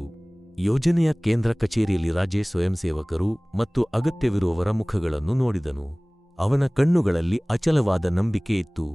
ಯೋಜನೆಯ ಕೇಂದ್ರ ಕಚೇರಿಯಲ್ಲಿ ರಾಜೇ ಸ್ವಯಂಸೇವಕರು ಮತ್ತು ಅಗತ್ಯವಿರುವವರ ಮುಖಗಳನ್ನು ನೋಡಿದನು. ಅವನ ಕಣ್ಣುಗಳಲ್ಲಿ ಅಚಲವಾದ ನಂಬಿಕೆ ಇತ್ತು.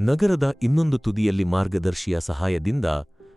ನಗರದ ಇನ್ನೊಂದು ತುದಿಯಲ್ಲಿ ಮಾರ್ಗದರ್ಶಿಯ ಸಹಾಯದಿಂದ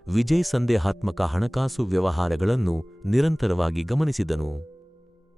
ವಿಜಯ್ ಸಂದೇಹಾತ್ಮಕ ಹಣಕಾಸು ವ್ಯವಹಾರಗಳನ್ನು ನಿರಂತರವಾಗಿ ಗಮನಿಸಿದನು.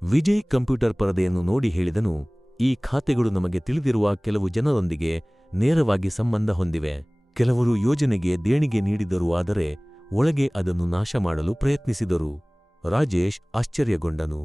ವಿಜಯ್ ಕಂಪ್ಯೂಟರ್ ಪರದೆಯನ್ನು ನೋಡಿ ಹೇಳಿದನು, ಈ ಖಾತೆಗಳು ನಮಗೆ ತಿಳಿದಿರುವ ಕೆಲವು ಜನರೊಂದಿಗೆ ನೇರವಾಗಿ ಸಂಬಂಧ ಹೊಂದಿವೆ. ಕೆಲವರು ಯೋಜನೆಗೆ ದೇಣಿಗೆ ನೀಡಿದರು ಆದರೆ ಒಳಗೆ ಅದನ್ನು ನಾಶ ಮಾಡಲು ಪ್ರಯತ್ನಿಸಿದರು. ರಾಜೇಶ್ ಆಶ್ಚರ್ಯಗೊಂಡನು.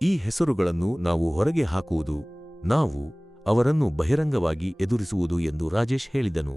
ಈ ಹೆಸರುಗಳನ್ನು ನಾವು ಹೊರಗೆ ಹಾಕುವುದು ನಾವು ಅವರನ್ನು ಬಹಿರಂಗವಾಗಿ ಎದುರಿಸುವುದು ಎಂದು ರಾಜೇಶ್ ಹೇಳಿದನು.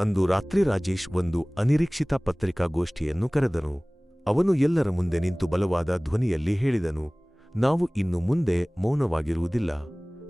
ಅಂದು ರಾತ್ರಿ ರಾಜೇಶ್ ಒಂದು ಅನಿರೀಕ್ಷಿತ ಪತ್ರಿಕಾಗೋಷ್ಠಿಯನ್ನು ಕರೆದನು. ಅವನು ಎಲ್ಲರ ಮುಂದೆ ನಿಂತು ಬಲವಾದ ಧ್ವನಿಯಲ್ಲಿ ಹೇಳಿದನು, ನಾವು ಇನ್ನು ಮುಂದೆ ಮೌನವಾಗಿರುವುದಿಲ್ಲ.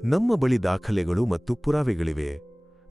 ನಮ್ಮ ಬಳಿ ದಾಖಲೆಗಳು ಮತ್ತು ಪುರಾವೆಗಳಿವೆ.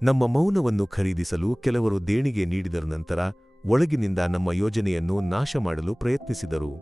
ನಮ್ಮ ಮೌನವನ್ನು ಖರೀದಿಸಲು ಕೆಲವರು ದೇಣಿಗೆ ನೀಡಿದರ ನಂತರ ಒಳಗಿನಿಂದ ನಮ್ಮ ಯೋಜನೆಯನ್ನು ನಾಶ ಮಾಡಲು ಪ್ರಯತ್ನಿಸಿದರು.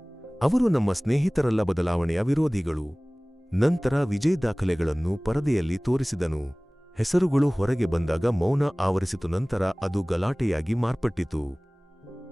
ಅವರು ನಮ್ಮ ಸ್ನೇಹಿತರಲ್ಲ ಬದಲಾವಣೆಯ ವಿರೋಧಿಗಳು. ನಂತರ ವಿಜಯ್ ದಾಖಲೆಗಳನ್ನು ಪರದೆಯಲ್ಲಿ ತೋರಿಸಿದನು. ಹೆಸರುಗಳು ಹೊರಗೆ ಬಂದಾಗ ಮೌನ ಆವರಿಸಿತು, ನಂತರ ಅದು ಗಲಾಟೆಯಾಗಿ ಮಾರ್ಪಟ್ಟಿತು.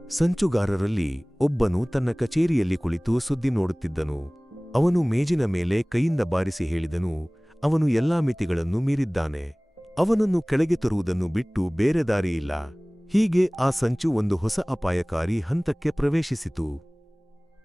ಸಂಚುಗಾರರಲ್ಲಿ ಒಬ್ಬನು ತನ್ನ ಕಚೇರಿಯಲ್ಲಿ ಕುಳಿತು ಸುದ್ದಿ ನೋಡುತ್ತಿದ್ದನು. ಅವನು ಮೇಜಿನ ಮೇಲೆ ಕೈಯಿಂದ ಬಾರಿಸಿ ಹೇಳಿದನು, ಅವನು ಎಲ್ಲಾ ಮಿತಿಗಳನ್ನು ಮೀರಿದ್ದಾನೆ. ಅವನನ್ನು ಕೆಳಗೆ ತರುವುದನ್ನು ಬಿಟ್ಟು ಬೇರೆ ದಾರಿಯಿಲ್ಲ. ಹೀಗೆ ಆ ಸಂಚು ಒಂದು ಹೊಸ ಅಪಾಯಕಾರಿ ಹಂತಕ್ಕೆ ಪ್ರವೇಶಿಸಿತು.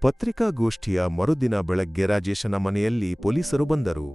ಪತ್ರಿಕಾಗೋಷ್ಠಿಯ ಮರುದಿನ ಬೆಳಗ್ಗೆ ರಾಜೇಶನ ಮನೆಯಲ್ಲಿ ಪೊಲೀಸರು ಬಂದರು.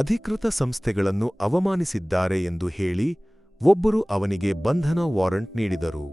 ಅಧಿಕೃತ ಸಂಸ್ಥೆಗಳನ್ನು ಅವಮಾನಿಸಿದ್ದಾರೆ ಎಂದು ಹೇಳಿ ಒಬ್ಬರು ಅವನಿಗೆ ಬಂಧನ ವಾರಂಟ್ ನೀಡಿದರು.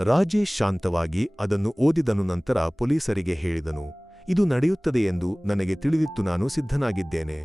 ರಾಜೇಶ್ ಶಾಂತವಾಗಿ ಅದನ್ನು ಓದಿದನು ನಂತರ ಪೊಲೀಸರಿಗೆ ಹೇಳಿದನು, ಇದು ನಡೆಯುತ್ತದೆ ಎಂದು ನನಗೆ ತಿಳಿದಿತ್ತು, ನಾನು ಸಿದ್ಧನಾಗಿದ್ದೇನೆ.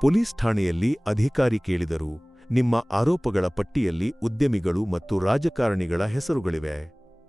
ಪೊಲೀಸ್ ಠಾಣೆಯಲ್ಲಿ ಅಧಿಕಾರಿ ಕೇಳಿದರು, ನಿಮ್ಮ ಆರೋಪಗಳ ಪಟ್ಟಿಯಲ್ಲಿ ಉದ್ಯಮಿಗಳು ಮತ್ತು ರಾಜಕಾರಣಿಗಳ ಹೆಸರುಗಳಿವೆ.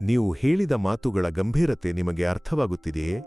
ನೀವು ಹೇಳಿದ ಮಾತುಗಳ ಗಂಭೀರತೆ ನಿಮಗೆ ಅರ್ಥವಾಗುತ್ತಿದೆಯೇ?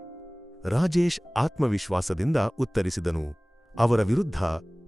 ರಾಜೇಶ್ ಆತ್ಮವಿಶ್ವಾಸದಿಂದ ಉತ್ತರಿಸಿದನು. ಅವರ ವಿರುದ್ಧ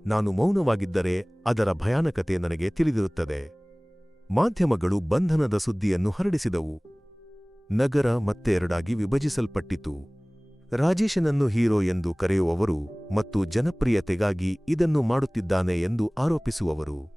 ನಾನು ಮೌನವಾಗಿದ್ದರೆ ಅದರ ಭಯಾನಕತೆ ನನಗೆ ತಿಳಿದಿರುತ್ತದೆ. ಮಾಧ್ಯಮಗಳು ಬಂಧನದ ಸುದ್ದಿಯನ್ನು ಹರಡಿಸಿದವು. ನಗರ ಮತ್ತೆ ಎರಡಾಗಿ ವಿಭಜಿಸಲ್ಪಟ್ಟಿತು. ರಾಜೇಶನನ್ನು ಹೀರೋ ಎಂದು ಕರೆಯುವವರು ಮತ್ತು ಜನಪ್ರಿಯತೆಗಾಗಿ ಇದನ್ನು ಮಾಡುತ್ತಿದ್ದಾನೆ ಎಂದು ಆರೋಪಿಸುವವರು.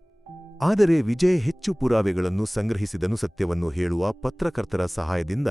ಆದರೆ ವಿಜಯ್ ಹೆಚ್ಚು ಪುರಾವೆಗಳನ್ನು ಸಂಗ್ರಹಿಸಿದನು ಸತ್ಯವನ್ನು ಹೇಳುವ ಪತ್ರಕರ್ತರ ಸಹಾಯದಿಂದ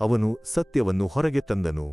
ಅವನು ಸತ್ಯವನ್ನು ಹೊರಗೆ ತಂದನು.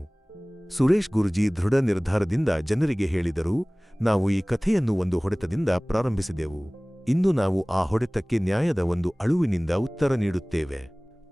ಸುರೇಶ್ ಗುರುಜಿ ದೃಢ ನಿರ್ಧಾರದಿಂದ ಜನರಿಗೆ ಹೇಳಿದರು, ನಾವು ಈ ಕಥೆಯನ್ನು ಒಂದು ಹೊಡೆತದಿಂದ ಪ್ರಾರಂಭಿಸಿದೆವು. ಇಂದು ನಾವು ಆ ಹೊಡೆತಕ್ಕೆ ನ್ಯಾಯದ ಒಂದು ಅಳುವಿನಿಂದ ಉತ್ತರ ನೀಡುತ್ತೇವೆ,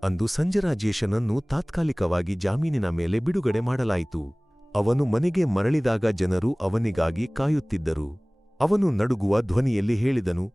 ಅಂದು ಸಂಜರಾಜೇಶನನ್ನು ತಾತ್ಕಾಲಿಕವಾಗಿ ಜಾಮೀನಿನ ಮೇಲೆ ಬಿಡುಗಡೆ ಮಾಡಲಾಯಿತು. ಅವನು ಮನೆಗೆ ಮರಳಿದಾಗ ಜನರು ಅವನಿಗಾಗಿ ಕಾಯುತ್ತಿದ್ದರು. ಅವನು ನಡುಗುವ ಧ್ವನಿಯಲ್ಲಿ ಹೇಳಿದನು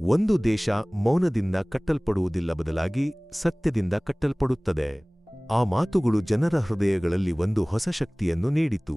ಒಂದು ದೇಶ ಮೌನದಿಂದ ಕಟ್ಟಲ್ಪಡುವುದಿಲ್ಲ ಬದಲಾಗಿ ಸತ್ಯದಿಂದ ಕಟ್ಟಲ್ಪಡುತ್ತದೆ. ಆ ಮಾತುಗಳು ಜನರ ಹೃದಯಗಳಲ್ಲಿ ಒಂದು ಹೊಸ ಶಕ್ತಿಯನ್ನು ನೀಡಿತು.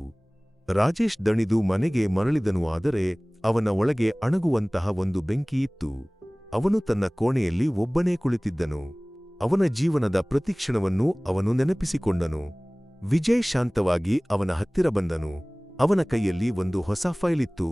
ರಾಜೇಶ್ ದಣಿದು ಮನೆಗೆ ಮರಳಿದನು ಆದರೆ ಅವನ ಒಳಗೆ ಅಣಗುವಂತಹ ಒಂದು ಬೆಂಕಿಯಿತ್ತು ಅವನು ತನ್ನ ಕೋಣೆಯಲ್ಲಿ ಒಬ್ಬನೇ ಕುಳಿತಿದ್ದನು. ಅವನ ಜೀವನದ ಪ್ರತಿಕ್ಷಣವನ್ನು ಅವನು ನೆನಪಿಸಿಕೊಂಡನು. ವಿಜಯ್ ಶಾಂತವಾಗಿ ಅವನ ಹತ್ತಿರ ಬಂದನು. ಅವನ ಕೈಯಲ್ಲಿ ಒಂದು ಹೊಸ ಫೈಲಿತ್ತು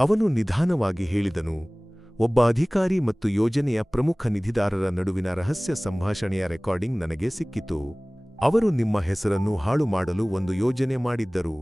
ಅವನು ನಿಧಾನವಾಗಿ ಹೇಳಿದನು ಒಬ್ಬ ಅಧಿಕಾರಿ ಮತ್ತು ಯೋಜನೆಯ ಪ್ರಮುಖ ನಿಧಿದಾರರ ನಡುವಿನ ರಹಸ್ಯ ಸಂಭಾಷಣೆಯ ರೆಕಾರ್ಡಿಂಗ್ ನನಗೆ ಸಿಕ್ಕಿತು. ಅವರು ನಿಮ್ಮ ಹೆಸರನ್ನು ಹಾಳು ಮಾಡಲು ಒಂದು ಯೋಜನೆ ಮಾಡಿದ್ದರು.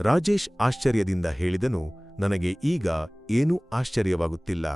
ರಾಜೇಶ್ ಆಶ್ಚರ್ಯದಿಂದ ಹೇಳಿದನು, ನನಗೆ ಈಗ ಏನೂ ಆಶ್ಚರ್ಯವಾಗುತ್ತಿಲ್ಲ.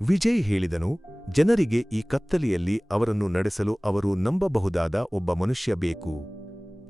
ವಿಜಯ್ ಹೇಳಿದನು, ಜನರಿಗೆ ಈ ಕತ್ತಲೆಯಲ್ಲಿ ಅವರನ್ನು ನಡೆಸಲು ಅವರು ನಂಬಬಹುದಾದ ಒಬ್ಬ ಮನುಷ್ಯ ಬೇಕು.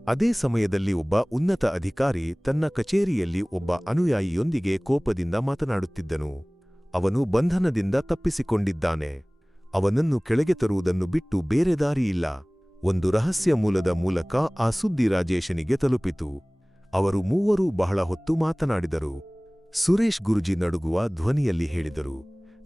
ಅದೇ ಸಮಯದಲ್ಲಿ ಒಬ್ಬ ಉನ್ನತ ಅಧಿಕಾರಿ ತನ್ನ ಕಚೇರಿಯಲ್ಲಿ ಒಬ್ಬ ಅನುಯಾಯಿಯೊಂದಿಗೆ ಕೋಪದಿಂದ ಮಾತನಾಡುತ್ತಿದ್ದನು. ಅವನು ಬಂಧನದಿಂದ ತಪ್ಪಿಸಿಕೊಂಡಿದ್ದಾನೆ. ಅವನನ್ನು ಕೆಳಗೆ ತರುವುದನ್ನು ಬಿಟ್ಟು ಬೇರೆ ದಾರಿಯಿಲ್ಲ ಒಂದು ರಹಸ್ಯ ಮೂಲದ ಮೂಲಕ ಆ ಸುದ್ದಿ ರಾಜೇಶನಿಗೆ ತಲುಪಿತು. ಅವರು ಮೂವರೂ ಬಹಳ ಹೊತ್ತು ಮಾತನಾಡಿದರು. ಸುರೇಶ್ ಗುರುಜಿ ನಡುಗುವ ಧ್ವನಿಯಲ್ಲಿ ಹೇಳಿದರು,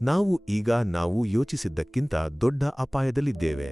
ನಾವು ಈಗ ನಾವು ಯೋಚಿಸಿದ್ದಕ್ಕಿಂತ ದೊಡ್ಡ ಅಪಾಯದಲ್ಲಿದ್ದೇವೆ.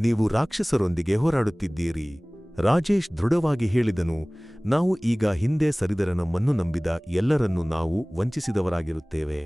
ನೀವು ರಾಕ್ಷಸರೊಂದಿಗೆ ಹೋರಾಡುತ್ತಿದ್ದೀರಿ. ರಾಜೇಶ್ ದೃಢವಾಗಿ ಹೇಳಿದನು, ನಾವು ಈಗ ಹಿಂದೆ ಸರಿದರ ನಮ್ಮನ್ನು ನಂಬಿದ ಎಲ್ಲರನ್ನೂ ನಾವು ವಂಚಿಸಿದವರಾಗಿರುತ್ತೇವೆ.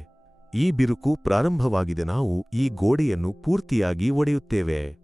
ಈ ಬಿರುಕು ಪ್ರಾರಂಭವಾಗಿದೆ. ನಾವು ಈ ಗೋಡೆಯನ್ನು ಪೂರ್ತಿಯಾಗಿ ಒಡೆಯುತ್ತೇವೆ.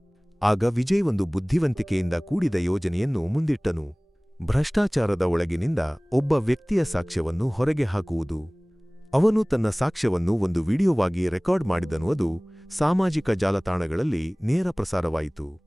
ಆಗ ವಿಜಯ್ ಒಂದು ಬುದ್ಧಿವಂತಿಕೆಯಿಂದ ಕೂಡಿದ ಯೋಜನೆಯನ್ನು ಮುಂದಿಟ್ಟನು. ಭ್ರಷ್ಟಾಚಾರದ ಒಳಗಿನಿಂದ ಒಬ್ಬ ವ್ಯಕ್ತಿಯ ಸಾಕ್ಷ್ಯವನ್ನು ಹೊರಗೆ ಹಾಕುವುದು. ಅವನು ತನ್ನ ಸಾಕ್ಷ್ಯವನ್ನು ಒಂದು ವಿಡಿಯೋವಾಗಿ ರೆಕಾರ್ಡ್ ಮಾಡಿದನು. ಅದು ಸಾಮಾಜಿಕ ಜಾಲತಾಣಗಳಲ್ಲಿ ನೇರ ಪ್ರಸಾರವಾಯಿತು.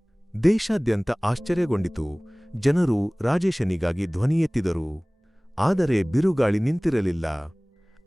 ದೇಶಾದ್ಯಂತ ಆಶ್ಚರ್ಯಗೊಂಡಿತು. ಜನರು ರಾಜೇಶನಿಗಾಗಿ ಧ್ವನಿ ಎತ್ತಿದರು ಆದರೆ ಬಿರುಗಾಳಿ ನಿಂತಿರಲಿಲ್ಲ.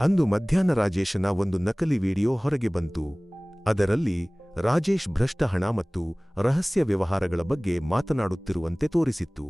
ಅಂದು ಮಧ್ಯಾಹ್ನ ರಾಜೇಶನ ಒಂದು ನಕಲಿ ವಿಡಿಯೋ ಹೊರಗೆ ಬಂತು. ಅದರಲ್ಲಿ ರಾಜೇಶ್ ಭ್ರಷ್ಟ ಹಣ ಮತ್ತು ರಹಸ್ಯ ವ್ಯವಹಾರಗಳ ಬಗ್ಗೆ ಮಾತನಾಡುತ್ತಿರುವಂತೆ ತೋರಿಸಿತ್ತು.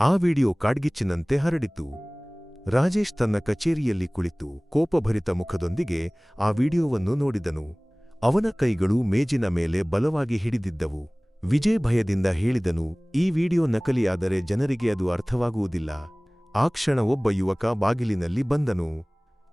ಆ ವಿಡಿಯೋ ಕಾಡ್ಗಿಚ್ಚಿನಂತೆ ಹರಡಿತು. ರಾಜೇಶ್ ತನ್ನ ಕಚೇರಿಯಲ್ಲಿ ಕುಳಿತು ಕೋಪಭರಿತ ಮುಖದೊಂದಿಗೆ ಆ ವಿಡಿಯೋವನ್ನು ನೋಡಿದನು. ಅವನ ಕೈಗಳು ಮೇಜಿನ ಮೇಲೆ ಬಲವಾಗಿ ಹಿಡಿದಿದ್ದವು. ವಿಜಯ್ ಭಯದಿಂದ ಹೇಳಿದನು, ಈ ವಿಡಿಯೋ ನಕಲಿಯಾದರೆ ಜನರಿಗೆ ಅದು ಅರ್ಥವಾಗುವುದಿಲ್ಲ. ಆ ಕ್ಷಣ ಒಬ್ಬ ಯುವಕ ಬಾಗಿಲಿನಲ್ಲಿ ಬಂದನು.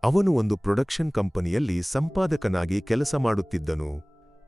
ಅವನು ಒಂದು ಪ್ರೊಡಕ್ಷನ್ ಕಂಪನಿಯಲ್ಲಿ ಸಂಪಾದಕನಾಗಿ ಕೆಲಸ ಮಾಡುತ್ತಿದ್ದನು.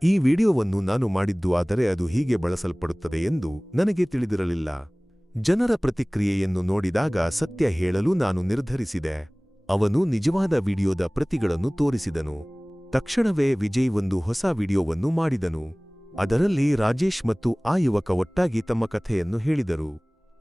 ಈ ವಿಡಿಯೋವನ್ನು ನಾನು ಮಾಡಿದ್ದು ಆದರೆ ಅದು ಹೀಗೆ ಬಳಸಲ್ಪಡುತ್ತದೆ ಎಂದು ನನಗೆ ತಿಳಿದಿರಲಿಲ್ಲ. ಜನರ ಪ್ರತಿಕ್ರಿಯೆಯನ್ನು ನೋಡಿದಾಗ ಸತ್ಯ ಹೇಳಲು ನಾನು ನಿರ್ಧರಿಸಿದೆ. ಅವನು ನಿಜವಾದ ವಿಡಿಯೋದ ಪ್ರತಿಗಳನ್ನು ತೋರಿಸಿದನು. ತಕ್ಷಣವೇ ವಿಜಯ್ ಒಂದು ಹೊಸ ವಿಡಿಯೋವನ್ನು ಮಾಡಿದನು. ಅದರಲ್ಲಿ ರಾಜೇಶ್ ಮತ್ತು ಆ ಯುವಕ ಒಟ್ಟಾಗಿ ತಮ್ಮ ಕಥೆಯನ್ನು ಹೇಳಿದರು.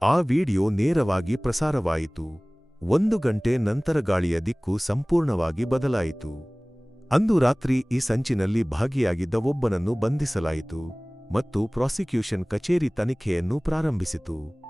ಆ ವಿಡಿಯೋ ನೇರವಾಗಿ ಪ್ರಸಾರವಾಯಿತು. ಒಂದು ಗಂಟೆ ನಂತರ ಗಾಳಿಯ ದಿಕ್ಕು ಸಂಪೂರ್ಣವಾಗಿ ಬದಲಾಯಿತು. ಅಂದು ರಾತ್ರಿ ಈ ಸಂಚಿನಲ್ಲಿ ಭಾಗಿಯಾಗಿದ್ದ ಒಬ್ಬನನ್ನು ಬಂಧಿಸಲಾಯಿತು ಮತ್ತು ಪ್ರಾಸಿಕ್ಯೂಷನ್ ಕಚೇರಿ ತನಿಖೆಯನ್ನು ಪ್ರಾರಂಭಿಸಿತು.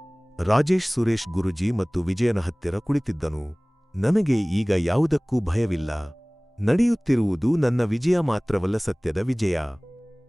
ರಾಜೇಶ್ ಸುರೇಶ್ ಗುರುಜಿ ಮತ್ತು ವಿಜಯನ ಹತ್ತಿರ ಕುಳಿತಿದ್ದನು. ನನಗೆ ಈಗ ಯಾವುದಕ್ಕೂ ಭಯವಿಲ್ಲ. ನಡೆಯುತ್ತಿರುವುದು ನನ್ನ ವಿಜಯ ಮಾತ್ರವಲ್ಲ ಸತ್ಯದ ವಿಜಯ.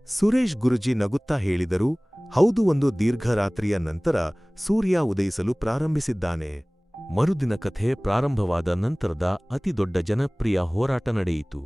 ಸುರೇಶ್ ಗುರುಜಿ ನಗುತ್ತಾ ಹೇಳಿದರು, ಹೌದು, ಒಂದು ದೀರ್ಘ ರಾತ್ರಿಯ ನಂತರ ಸೂರ್ಯ ಉದಯಿಸಲು ಪ್ರಾರಂಭಿಸಿದ್ದಾನೆ. ಮರುದಿನ ಕಥೆ ಪ್ರಾರಂಭವಾದ ನಂತರದ ಅತಿದೊಡ್ಡ ಜನಪ್ರಿಯ ಹೋರಾಟ ನಡೆಯಿತು.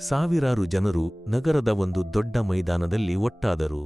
ಸಾವಿರಾರು ಜನರು ನಗರದ ಒಂದು ದೊಡ್ಡ ಮೈದಾನದಲ್ಲಿ ಒಟ್ಟಾದರು.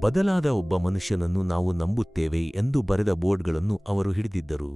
ಬದಲಾದ ಒಬ್ಬ ಮನುಷ್ಯನನ್ನು ನಾವು ನಂಬುತ್ತೇವೆ ಎಂದು ಬರೆದ ಬೋರ್ಡ್ಗಳನ್ನು ಅವರು ಹಿಡಿದಿದ್ದರು.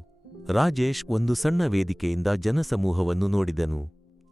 ರಾಜೇಶ್ ಒಂದು ಸಣ್ಣ ವೇದಿಕೆಯಿಂದ ಜನಸಮೂಹವನ್ನು ನೋಡಿದನು.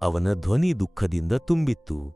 ಅವನ ಧ್ವನಿ ದುಃಖದಿಂದ ತುಂಬಿತ್ತು.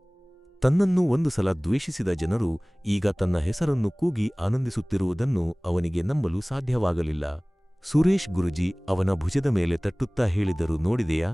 ತನ್ನನ್ನು ಒಂದು ಸಲ ದ್ವೇಷಿಸಿದ ಜನರು ಈಗ ತನ್ನ ಹೆಸರನ್ನು ಕೂಗಿ ಆನಂದಿಸುತ್ತಿರುವುದನ್ನು ಅವನಿಗೆ ನಂಬಲು ಸಾಧ್ಯವಾಗಲಿಲ್ಲ. ಸುರೇಶ್ ಗುರುಜಿ ಅವನ ಭುಜದ ಮೇಲೆ ತಟ್ಟುತ್ತಾ ಹೇಳಿದರು, ನೋಡಿದೆಯಾ?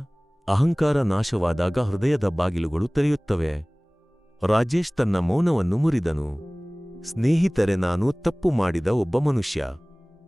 ಅಹಂಕಾರ ನಾಶವಾದಾಗ ಹೃದಯದ ಬಾಗಿಲುಗಳು ತೆರೆಯುತ್ತವೆ. ರಾಜೇಶ್ ತನ್ನ ಮೌನವನ್ನು ಮುರಿದನು. ಸ್ನೇಹಿತರೆ, ನಾನು ತಪ್ಪು ಮಾಡಿದ ಒಬ್ಬ ಮನುಷ್ಯ.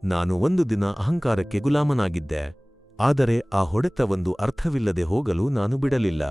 ನಾನು ಒಂದು ದಿನ ಅಹಂಕಾರಕ್ಕೆ ಗುಲಾಮನಾಗಿದ್ದೆ. ಆದರೆ ಆ ಹೊಡೆತ ಒಂದು ಅರ್ಥವಿಲ್ಲದೆ ಹೋಗಲು ನಾನು ಬಿಡಲಿಲ್ಲ.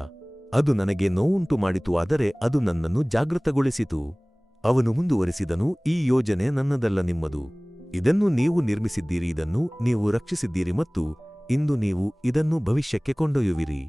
ಅದು ನನಗೆ ನೋವುಂಟು ಮಾಡಿತು, ಆದರೆ ಅದು ನನ್ನನ್ನು ಜಾಗೃತಗೊಳಿಸಿತು. ಅವನು ಮುಂದುವರಿಸಿದನು, ಈ ಯೋಜನೆ ನನ್ನದಲ್ಲ ನಿಮ್ಮದು. ಇದನ್ನು ನೀವು ನಿರ್ಮಿಸಿದ್ದೀರಿ, ಇದನ್ನು ನೀವು ರಕ್ಷಿಸಿದ್ದೀರಿ ಮತ್ತು ಇಂದು ನೀವು ಇದನ್ನು ಭವಿಷ್ಯಕ್ಕೆ ಕೊಂಡೊಯ್ಯುವಿರಿ.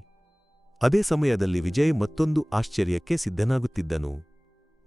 ಅದೇ ಸಮಯದಲ್ಲಿ ವಿಜಯ್ ಮತ್ತೊಂದು ಆಶ್ಚರ್ಯಕ್ಕೆ ಸಿದ್ಧನಾಗುತ್ತಿದ್ದನು.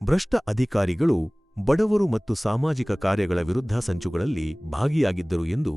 ಭ್ರಷ್ಟ ಅಧಿಕಾರಿಗಳು, ಬಡವರು ಮತ್ತು ಸಾಮಾಜಿಕ ಕಾರ್ಯಗಳ ವಿರುದ್ಧ ಸಂಚುಗಳಲ್ಲಿ ಭಾಗಿಯಾಗಿದ್ದರು ಎಂದು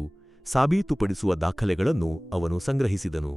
ಸಾಬೀತುಪಡಿಸುವ ದಾಖಲೆಗಳನ್ನು ಅವನು ಸಂಗ್ರಹಿಸಿದನು.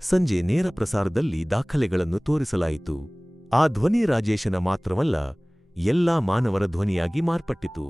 ಸಂಜೆ ನೇರ ಪ್ರಸಾರದಲ್ಲಿ ದಾಖಲೆಗಳನ್ನು ತೋರಿಸಲಾಯಿತು. ಆ ಧ್ವನಿ ರಾಜೇಶನ ಮಾತ್ರವಲ್ಲ, ಎಲ್ಲಾ ಮಾನವರ ಧ್ವನಿಯಾಗಿ ಮಾರ್ಪಟ್ಟಿತು.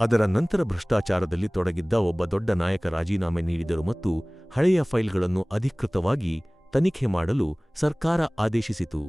ಅದರ ನಂತರ ಭ್ರಷ್ಟಾಚಾರದಲ್ಲಿ ತೊಡಗಿದ್ದ ಒಬ್ಬ ದೊಡ್ಡ ನಾಯಕ ರಾಜೀನಾಮೆ ನೀಡಿದರು ಮತ್ತು ಹಳೆಯ ಫೈಲ್ಗಳನ್ನು ಅಧಿಕೃತವಾಗಿ ತನಿಖೆ ಮಾಡಲು ಸರ್ಕಾರ ಆದೇಶಿಸಿತು.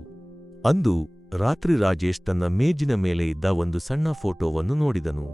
ಅಂದು ರಾತ್ರಿ ರಾಜೇಶ್ ತನ್ನ ಮೇಜಿನ ಮೇಲೆ ಇದ್ದ ಒಂದು ಸಣ್ಣ ಫೋಟೋವನ್ನು ನೋಡಿದನು.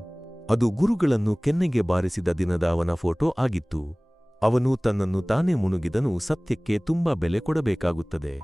ಅದು ಗುರುಗಳನ್ನು ಕೆನ್ನೆಗೆ ಬಾರಿಸಿದ ದಿನದ ಅವನ ಫೋಟೋ ಆಗಿತ್ತು. ಅವನು ತನ್ನನ್ನು ತಾನೇ ಮುನುಗಿದನು ಸತ್ಯಕ್ಕೆ ತುಂಬಾ ಬೆಲೆ ಕೊಡಬೇಕಾಗುತ್ತದೆ.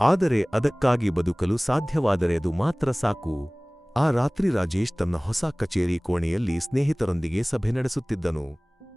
ಆದರೆ ಅದಕ್ಕಾಗಿ ಬದುಕಲು ಸಾಧ್ಯವಾದರೆ ಅದು ಮಾತ್ರ ಸಾಕು. ಆ ರಾತ್ರಿ ರಾಜೇಶ್ ತನ್ನ ಹೊಸ ಕಚೇರಿ ಕೋಣೆಯಲ್ಲಿ ಸ್ನೇಹಿತರೊಂದಿಗೆ ಸಭೆ ನಡೆಸುತ್ತಿದ್ದನು.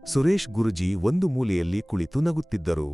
ಸುರೇಶ್ ಗುರುಜಿ ಒಂದು ಮೂಲೆಯಲ್ಲಿ ಕುಳಿತು ನಗುತ್ತಿದ್ದರು.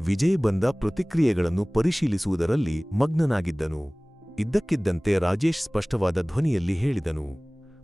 ವಿಜಯ್ ಬಂದ ಪ್ರತಿಕ್ರಿಯೆಗಳನ್ನು ಪರಿಶೀಲಿಸುವುದರಲ್ಲಿ ಮಗ್ನನಾಗಿದ್ದನು. ಇದ್ದಕ್ಕಿದ್ದಂತೆ ರಾಜೇಶ್ ಸ್ಪಷ್ಟವಾದ ಧ್ವನಿಯಲ್ಲಿ ಹೇಳಿದನು.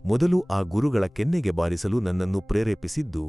ಮೊದಲು ಆ ಗುರುಗಳ ಕೆನ್ನೆಗೆ ಬಾರಿಸಲು ನನ್ನನ್ನು ಪ್ರೇರೇಪಿಸಿದ್ದು,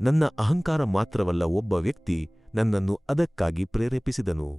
ನನ್ನ ಅಹಂಕಾರ ಮಾತ್ರವಲ್ಲ ಒಬ್ಬ ವ್ಯಕ್ತಿ ನನ್ನನ್ನು ಅದಕ್ಕಾಗಿ ಪ್ರೇರೇಪಿಸಿದನು.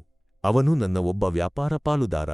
ಅವನು ನನ್ನ ಒಬ್ಬ ವ್ಯಾಪಾರ ಪಾಲುದಾರ.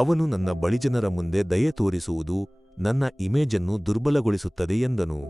ಅವನು ನನ್ನ ಬಳಿಜನರ ಮುಂದೆ ದಯೆ ತೋರಿಸುವುದು ನನ್ನ ಇಮೇಜನ್ನು ದುರ್ಬಲಗೊಳಿಸುತ್ತದೆ ಎಂದನು.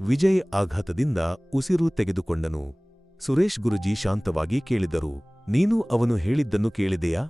ವಿಜಯ್ ಆಘಾತದಿಂದ ಉಸಿರು ತೆಗೆದುಕೊಂಡನು. ಸುರೇಶ್ ಗುರುಜಿ ಶಾಂತವಾಗಿ ಕೇಳಿದರು, ನೀನು ಅವನು ಹೇಳಿದ್ದನ್ನು ಕೇಳಿದೆಯಾ?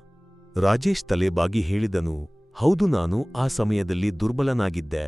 ರಾಜೇಶ್ ತಲೆಬಾಗಿ ಹೇಳಿದನು, ಹೌದು ನಾನು ಆ ಸಮಯದಲ್ಲಿ ದುರ್ಬಲನಾಗಿದ್ದೆ.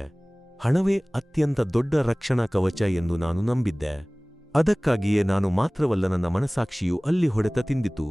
ಹಣವೇ ಅತ್ಯಂತ ದೊಡ್ಡ ರಕ್ಷಣಾ ಕವಚ ಎಂದು ನಾನು ನಂಬಿದ್ದೆ. ಅದಕ್ಕಾಗಿಯೇ ನಾನು ಮಾತ್ರವಲ್ಲ ನನ್ನ ಮನಸಾಕ್ಷಿಯು ಅಲ್ಲಿ ಹೊಡೆತ ತಿಂದಿತು.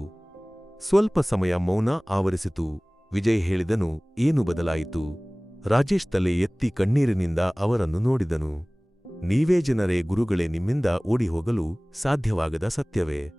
ಸ್ವಲ್ಪ ಸಮಯ ಮೌನ ಆವರಿಸಿತು. ವಿಜಯ್ ಹೇಳಿದನು, ಏನು ಬದಲಾಯಿತು? ರಾಜೇಶ್ ತಲೆ ಎತ್ತಿ ಕಣ್ಣೀರಿನಿಂದ ಅವರನ್ನು ನೋಡಿದನು. ನೀವೇ ಜನರೇ ಗುರುಗಳೇ ನಿಮ್ಮಿಂದ ಓಡಿಹೋಗಲು ಸಾಧ್ಯವಾಗದ ಸತ್ಯವೇ.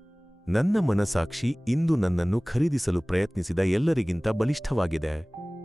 ನನ್ನ ಮನಸಾಕ್ಷಿ ಇಂದು ನನ್ನನ್ನು ಖರೀದಿಸಲು ಪ್ರಯತ್ನಿಸಿದ ಎಲ್ಲರಿಗಿಂತ ಬಲಿಷ್ಠವಾಗಿದೆ.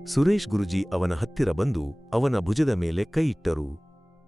ಸುರೇಶ್ ಗುರುಜಿ ಅವನ ಹತ್ತಿರ ಬಂದು ಅವನ ಭುಜದ ಮೇಲೆ ಕೈಯಿಟ್ಟರು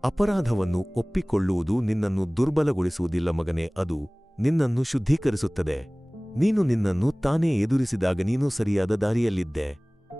ಅಪರಾಧವನ್ನು ಒಪ್ಪಿಕೊಳ್ಳುವುದು ನಿನ್ನನ್ನು ದುರ್ಬಲಗೊಳಿಸುವುದಿಲ್ಲ ಮಗನೇ, ಅದು ನಿನ್ನನ್ನು ಶುದ್ಧೀಕರಿಸುತ್ತದೆ. ನೀನು ನಿನ್ನನ್ನು ತಾನೇ ಎದುರಿಸಿದಾಗ ನೀನು ಸರಿಯಾದ ದಾರಿಯಲ್ಲಿದ್ದೆ.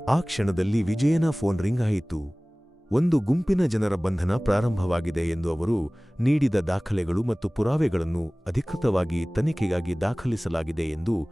ಆ ಕ್ಷಣದಲ್ಲಿ ವಿಜಯನ ಫೋನ್ ರಿಂಗ್ ಆಯಿತು. ಒಂದು ಗುಂಪಿನ ಜನರ ಬಂಧನ ಪ್ರಾರಂಭವಾಗಿದೆ ಎಂದು ಅವರು ನೀಡಿದ ದಾಖಲೆಗಳು ಮತ್ತು ಪುರಾವೆಗಳನ್ನು ಅಧಿಕೃತವಾಗಿ ತನಿಖೆಗಾಗಿ ದಾಖಲಿಸಲಾಗಿದೆ ಎಂದು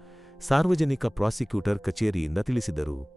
ಸಾರ್ವಜನಿಕ ಪ್ರಾಸಿಕ್ಯೂಟರ್ ಕಚೇರಿಯಿಂದ ತಿಳಿಸಿದರು.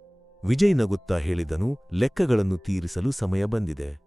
ವಿಜಯ್ ನಗುತ್ತಾ ಹೇಳಿದನು, ಲೆಕ್ಕಗಳನ್ನು ತೀರಿಸಲು ಸಮಯ ಬಂದಿದೆ.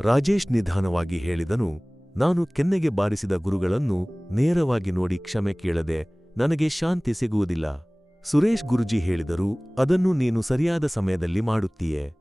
ರಾಜೇಶ್ ನಿಧಾನವಾಗಿ ಹೇಳಿದನು, ನಾನು ಕೆನ್ನೆಗೆ ಬಾರಿಸಿದ ಗುರುಗಳನ್ನು ನೇರವಾಗಿ ನೋಡಿ ಕ್ಷಮೆ ಕೇಳದೆ ನನಗೆ ಶಾಂತಿ ಸಿಗುವುದಿಲ್ಲ. ಸುರೇಶ್ ಗುರುಜಿ ಹೇಳಿದರು, ಅದನ್ನು ನೀನು ಸರಿಯಾದ ಸಮಯದಲ್ಲಿ ಮಾಡುತ್ತೀಯೆ.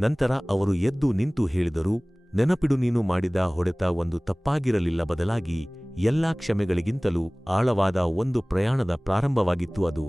ನಂತರ ಅವರು ಎದ್ದು ನಿಂತು ಹೇಳಿದರು, ನೆನಪಿಡು, ನೀನು ಮಾಡಿದ ಹೊಡೆತ ಒಂದು ತಪ್ಪಾಗಿರಲಿಲ್ಲ ಬದಲಾಗಿ ಎಲ್ಲಾ ಕ್ಷಮೆಗಳಿಗಿಂತಲೂ ಆಳವಾದ ಒಂದು ಪ್ರಯಾಣದ ಪ್ರಾರಂಭವಾಗಿತ್ತು ಅದು.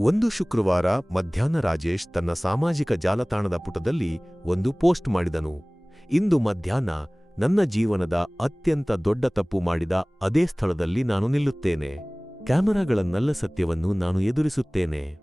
ಒಂದು ಶುಕ್ರವಾರ ಮಧ್ಯಾಹ್ನ ರಾಜೇಶ್ ತನ್ನ ಸಾಮಾಜಿಕ ಜಾಲತಾಣದ ಪುಟದಲ್ಲಿ ಒಂದು ಪೋಸ್ಟ್ ಮಾಡಿದನು. ಇಂದು ಮಧ್ಯಾಹ್ನ ನನ್ನ ಜೀವನದ ಅತ್ಯಂತ ದೊಡ್ಡ ತಪ್ಪು ಮಾಡಿದ ಅದೇ ಸ್ಥಳದಲ್ಲಿ ನಾನು ನಿಲ್ಲುತ್ತೇನೆ. ಕ್ಯಾಮೆರಾಗಳ ನಲ್ಲ ಸತ್ಯವನ್ನು ನಾನು ಎದುರಿಸುತ್ತೇನೆ.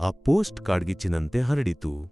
ಆ ಪೋಸ್ಟ್ ಕಾಡ್ಗಿಚ್ಚಿನಂತೆ ಹರಡಿತು.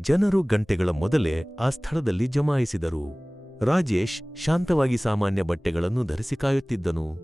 ಜನರು ಗಂಟೆಗಳ ಮೊದಲೇ ಆ ಸ್ಥಳದಲ್ಲಿ ಜಮಾಯಿಸಿದರು. ರಾಜೇಶ್ ಶಾಂತವಾಗಿ ಸಾಮಾನ್ಯ ಬಟ್ಟೆಗಳನ್ನು ಧರಿಸಿ ಕಾಯುತ್ತಿದ್ದನು.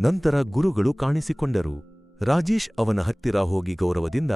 ನಂತರ ಗುರುಗಳು ಕಾಣಿಸಿಕೊಂಡರು. ರಾಜೇಶ್ ಅವನ ಹತ್ತಿರ ಹೋಗಿ ಗೌರವದಿಂದ,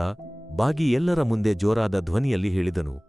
ಬಾಗಿ ಎಲ್ಲರ ಮುಂದೆ ಜೋರಾದ ಧ್ವನಿಯಲ್ಲಿ ಹೇಳಿದನು.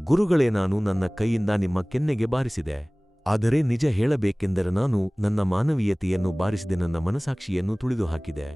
ಗುರುಗಳೇ, ನಾನು ನನ್ನ ಕೈಯಿಂದ ನಿಮ್ಮ ಕೆನ್ನೆಗೆ ಬಾರಿಸಿದೆ. ಆದರೆ ನಿಜ ಹೇಳಬೇಕೆಂದರೆ ನಾನು ನನ್ನ ಮಾನವೀಯತೆಯನ್ನು ಬಾರಿಸಿದೆ, ನನ್ನ ಮನಸಾಕ್ಷಿಯನ್ನು ತುಳಿದು ಹಾಕಿದೆ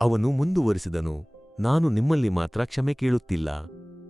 ಅವನು ಮುಂದುವರಿಸಿದನು, ನಾನು ನಿಮ್ಮಲ್ಲಿ ಮಾತ್ರ ಕ್ಷಮೆ ಕೇಳುತ್ತಿಲ್ಲ.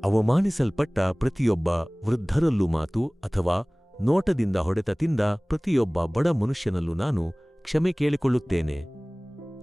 ಅವಮಾನಿಸಲ್ಪಟ್ಟ ಪ್ರತಿಯೊಬ್ಬ ವೃದ್ಧರಲ್ಲೂ ಮಾತು ಅಥವಾ ನೋಟದಿಂದ ಹೊಡೆತ ತಿಂದ ಪ್ರತಿಯೊಬ್ಬ ಬಡ ಮನುಷ್ಯನಲ್ಲೂ ನಾನು ಕ್ಷಮೆ ಕೇಳಿಕೊಳ್ಳುತ್ತೇನೆ.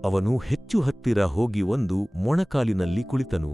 ಅವನು ಹೆಚ್ಚು ಹತ್ತಿರ ಹೋಗಿ ಒಂದು ಮೊಣಕಾಲಿನಲ್ಲಿ ಕುಳಿತನು.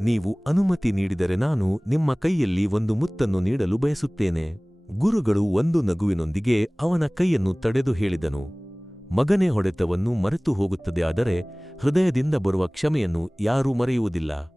ನೀವು ಅನುಮತಿ ನೀಡಿದರೆ ನಾನು ನಿಮ್ಮ ಕೈಯಲ್ಲಿ ಒಂದು ಮುತ್ತನ್ನು ನೀಡಲು ಬಯಸುತ್ತೇನೆ. ಗುರುಗಳು ಒಂದು ನಗುವಿನೊಂದಿಗೆ ಅವನ ಕೈಯನ್ನು ತಡೆದು ಹೇಳಿದನು. ಮಗನೇ ಹೊಡೆತವನ್ನು ಮರೆತು ಹೋಗುತ್ತದೆ ಆದರೆ ಹೃದಯದಿಂದ ಬರುವ ಕ್ಷಮೆಯನ್ನು ಯಾರೂ ಮರೆಯುವುದಿಲ್ಲ.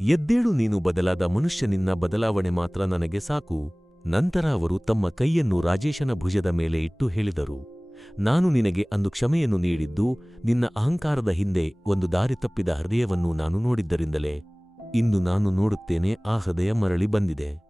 ಎದ್ದೇಳು ನೀನು ಬದಲಾದ ಮನುಷ್ಯನಿನ್ನ ಬದಲಾವಣೆ ಮಾತ್ರ ನನಗೆ ಸಾಕು. ನಂತರ ಅವರು ತಮ್ಮ ಕೈಯನ್ನು ರಾಜೇಶನ ಭುಜದ ಮೇಲೆ ಇಟ್ಟು ಹೇಳಿದರು. ನಾನು ನಿನಗೆ ಅಂದು ಕ್ಷಮೆಯನ್ನು ನೀಡಿದ್ದು ನಿನ್ನ ಅಹಂಕಾರದ ಹಿಂದೆ ಒಂದು ದಾರಿ ತಪ್ಪಿದ ಹೃದಯವನ್ನು ನಾನು ನೋಡಿದ್ದರಿಂದಲೇ. ಇಂದು ನಾನು ನೋಡುತ್ತೇನೆ ಆ ಹೃದಯ ಮರಳಿ ಬಂದಿದೆ.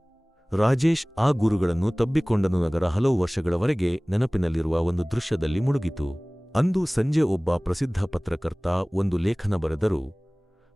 ರಾಜೇಶ್ ಆ ಗುರುಗಳನ್ನು ತಬ್ಬಿಕೊಂಡನು ನಗರ ಹಲವು ವರ್ಷಗಳವರೆಗೆ ನೆನಪಿನಲ್ಲಿರುವ ಒಂದು ದೃಶ್ಯದಲ್ಲಿ ಮುಳುಗಿತು. ಅಂದು ಸಂಜೆ ಒಬ್ಬ ಪ್ರಸಿದ್ಧ ಪತ್ರಕರ್ತ ಒಂದು ಲೇಖನ ಬರೆದರು,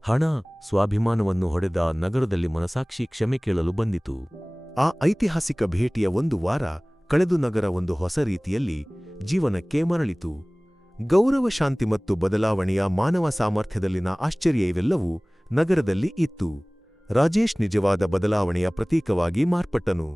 ಹಣ, ಸ್ವಾಭಿಮಾನವನ್ನು ಹೊಡೆದ ನಗರದಲ್ಲಿ ಮನಸಾಕ್ಷಿ ಕ್ಷಮೆ ಕೇಳಲು ಬಂದಿತು. ಆ ಐತಿಹಾಸಿಕ ಭೇಟಿಯ ಒಂದು ವಾರ ಕಳೆದು ನಗರ ಒಂದು ಹೊಸ ರೀತಿಯಲ್ಲಿ ಜೀವನಕ್ಕೆ ಮರಳಿತು. ಗೌರವ, ಶಾಂತಿ ಮತ್ತು ಬದಲಾವಣೆಯ ಮಾನವ ಸಾಮರ್ಥ್ಯದಲ್ಲಿನ ಆಶ್ಚರ್ಯ ಇವೆಲ್ಲವೂ ನಗರದಲ್ಲಿ ಇತ್ತು. ರಾಜೇಶ್ ನಿಜವಾದ ಬದಲಾವಣೆಯ ಪ್ರತೀಕವಾಗಿ ಮಾರ್ಪಟ್ಟನು.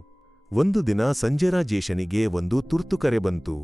ಒಂದು ದಿನ ಸಂಜೆ ರಾಜೇಶನಿಗೆ ಒಂದು ತುರ್ತು ಕರೆ ಬಂತು.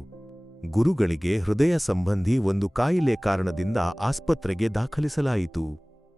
ಗುರುಗಳಿಗೆ ಹೃದಯ ಸಂಬಂಧಿ ಒಂದು ಕಾಯಿಲೆ ಕಾರಣದಿಂದ ಆಸ್ಪತ್ರೆಗೆ ದಾಖಲಿಸಲಾಯಿತು.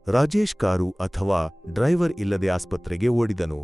ರಾಜೇಶ್ ಕಾರು ಅಥವಾ ಡ್ರೈವರ್ ಇಲ್ಲದೆ ಆಸ್ಪತ್ರೆಗೆ ಓಡಿದನು.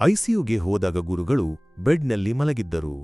ಐಸಿಯುಗೆ ಹೋದಾಗ ಗುರುಗಳು ಬೆಡ್ನಲ್ಲಿ ಮಲಗಿದ್ದರು.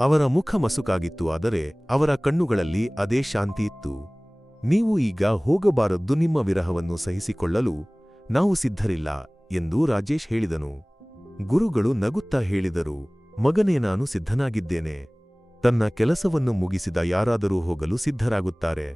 ಅವರ ಮುಖ ಮಸುಕಾಗಿತ್ತು ಆದರೆ ಅವರ ಕಣ್ಣುಗಳಲ್ಲಿ ಅದೇ ಶಾಂತಿ ಇತ್ತು. ನೀವು ಈಗ ಹೋಗಬಾರದ್ದು ನಿಮ್ಮ ವಿರಹವನ್ನು ಸಹಿಸಿಕೊಳ್ಳಲು ನಾವು ಸಿದ್ಧರಿಲ್ಲ ಎಂದು ರಾಜೇಶ್ ಹೇಳಿದನು. ಗುರುಗಳು ನಗುತ್ತಾ ಹೇಳಿದರು, ಮಗನೇ, ನಾನು ಸಿದ್ಧನಾಗಿದ್ದೇನೆ. ತನ್ನ ಕೆಲಸವನ್ನು ಮುಗಿಸಿದ ಯಾರಾದರೂ ಹೋಗಲು ಸಿದ್ಧರಾಗುತ್ತಾರೆ.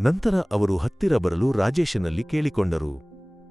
ನಂತರ ಅವರು ಹತ್ತಿರ ಬರಲು ರಾಜೇಶನಲ್ಲಿ ಕೇಳಿಕೊಂಡರು.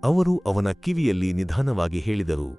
ಅವರು ಅವನ ಕಿವಿಯಲ್ಲಿ ನಿಧಾನವಾಗಿ ಹೇಳಿದರು,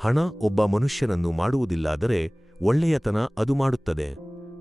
ಹಣ ಒಬ್ಬ ಮನುಷ್ಯನನ್ನು ಮಾಡುವುದಿಲ್ಲಾದರೆ ಒಳ್ಳೆಯತನ ಅದು ಮಾಡುತ್ತದೆ.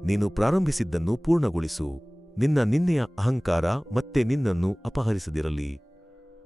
ನೀನು ಪ್ರಾರಂಭಿಸಿದ್ದನ್ನು ಪೂರ್ಣಗೊಳಿಸು. ನಿನ್ನ ನಿನ್ನೆಯ ಅಹಂಕಾರ ಮತ್ತೆ ನಿನ್ನನ್ನು ಅಪಹರಿಸದಿರಲಿ.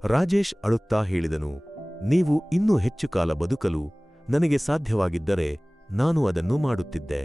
ರಾಜೇಶ್ ಅಳುತ್ತಾ ಹೇಳಿದನು, ನೀವು ಇನ್ನೂ ಹೆಚ್ಚು ಕಾಲ ಬದುಕಲು ನನಗೆ ಸಾಧ್ಯವಾಗಿದ್ದರೆ ನಾನು ಅದನ್ನು ಮಾಡುತ್ತಿದ್ದೆ.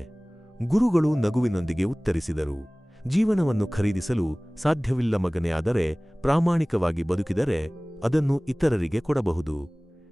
ಗುರುಗಳು ನಗುವಿನೊಂದಿಗೆ ಉತ್ತರಿಸಿದರು, ಜೀವನವನ್ನು ಖರೀದಿಸಲು ಸಾಧ್ಯವಿಲ್ಲ ಮಗನೇ, ಆದರೆ ಪ್ರಾಮಾಣಿಕವಾಗಿ ಬದುಕಿದರೆ ಅದನ್ನು ಇತರರಿಗೆ ಕೊಡಬಹುದು.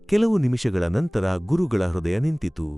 ಕೆಲವು ನಿಮಿಷಗಳ ನಂತರ ಗುರುಗಳ ಹೃದಯ ನಿಂತಿತು.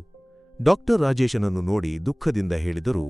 ಡಾಕ್ಟರ್ ರಾಜೇಶನನ್ನು ನೋಡಿ ದುಃಖದಿಂದ ಹೇಳಿದರು,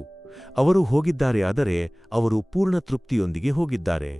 ಅವರು ಹೋಗಿದ್ದಾರೆ, ಆದರೆ ಅವರು ಪೂರ್ಣ ತೃಪ್ತಿಯೊಂದಿಗೆ ಹೋಗಿದ್ದಾರೆ.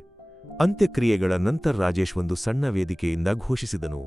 ಅಂತ್ಯಕ್ರಿಯೆಗಳ ನಂತರ ರಾಜೇಶ್ ಒಂದು ಸಣ್ಣ ವೇದಿಕೆಯಿಂದ ಘೋಷಿಸಿದನು.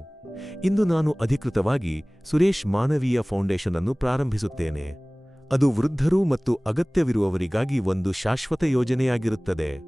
ಇಂದು ನಾನು ಅಧಿಕೃತವಾಗಿ ಸುರೇಶ್ ಮಾನವೀಯ ಫೌಂಡೇಶನ್ ಅನ್ನು ಪ್ರಾರಂಭಿಸುತ್ತೇನೆ. ಅದು ವೃದ್ಧರು ಮತ್ತು ಅಗತ್ಯವಿರುವವರಿಗಾಗಿ ಒಂದು ಶಾಶ್ವತ ಯೋಜನೆಯಾಗಿರುತ್ತದೆ.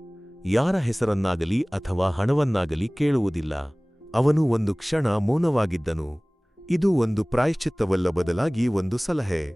ಯಾರ ಹೆಸರನ್ನಾಗಲಿ ಅಥವಾ ಹಣವನ್ನಾಗಲಿ ಕೇಳುವುದಿಲ್ಲ. ಅವನು ಒಂದು ಕ್ಷಣ ಮೌನವಾಗಿದ್ದನು. ಇದು ಒಂದು ಪ್ರಾಯಶ್ಚಿತ್ತವಲ್ಲ ಬದಲಾಗಿ ಒಂದು ಸಲಹೆ.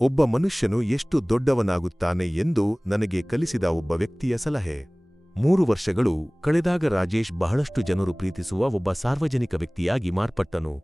ಒಬ್ಬ ಮನುಷ್ಯನು ಎಷ್ಟು ದೊಡ್ಡವನಾಗುತ್ತಾನೆ ಎಂದು ನನಗೆ ಕಲಿಸಿದ ಒಬ್ಬ ವ್ಯಕ್ತಿಯ ಸಲಹೆ. ಮೂರು ವರ್ಷಗಳು ಕಳೆದಾಗ ರಾಜೇಶ್ ಬಹಳಷ್ಟು ಜನರು ಪ್ರೀತಿಸುವ ಒಬ್ಬ ಸಾರ್ವಜನಿಕ ವ್ಯಕ್ತಿಯಾಗಿ ಮಾರ್ಪಟ್ಟನು.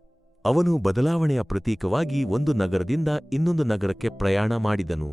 ಅವನು ಬದಲಾವಣೆಯ ಪ್ರತೀಕವಾಗಿ ಒಂದು ನಗರದಿಂದ ಇನ್ನೊಂದು ನಗರಕ್ಕೆ ಪ್ರಯಾಣ ಮಾಡಿದನು.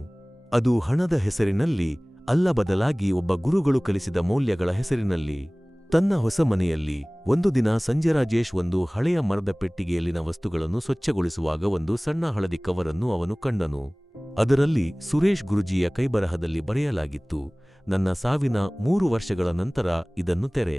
ಅದು ಹಣದ ಹೆಸರಿನಲ್ಲಿ ಅಲ್ಲ ಬದಲಾಗಿ ಒಬ್ಬ ಗುರುಗಳು ಕಲಿಸಿದ ಮೌಲ್ಯಗಳ ಹೆಸರಿನಲ್ಲಿ. ತನ್ನ ಹೊಸ ಮನೆಯಲ್ಲಿ ಒಂದು ದಿನ ಸಂಜೆ ರಾಜೇಶ್ ಒಂದು ಹಳೆಯ ಮರದ ಪೆಟ್ಟಿಗೆಯಲ್ಲಿನ ವಸ್ತುಗಳನ್ನು ಸ್ವಚ್ಛಗೊಳಿಸುವಾಗ ಒಂದು ಸಣ್ಣ ಹಳದಿ ಕವರನ್ನು ಅವನು ಕಂಡನು. ಅದರಲ್ಲಿ ಸುರೇಶ್ ಗುರುಜಿಯ ಕೈಬರಹದಲ್ಲಿ ಬರೆಯಲಾಗಿತ್ತು ನನ್ನ ಸಾವಿನ ಮೂರು ವರ್ಷಗಳ ನಂತರ ಇದನ್ನು ತೆರೆ.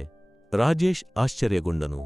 ರಾಜೇಶ್ ಆಶ್ಚರ್ಯಗೊಂಡನು.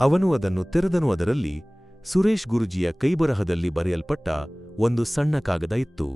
ಅವನು ಅದನ್ನು ತೆರೆದನು. ಅದರಲ್ಲಿ ಸುರೇಶ್ ಗುರುಜಿಯ ಕೈಬರಹದಲ್ಲಿ ಬರೆಯಲ್ಪಟ್ಟ ಒಂದು ಸಣ್ಣ ಕಾಗದ ಇತ್ತು.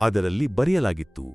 ಅದರಲ್ಲಿ ಬರೆಯಲಾಗಿತ್ತು,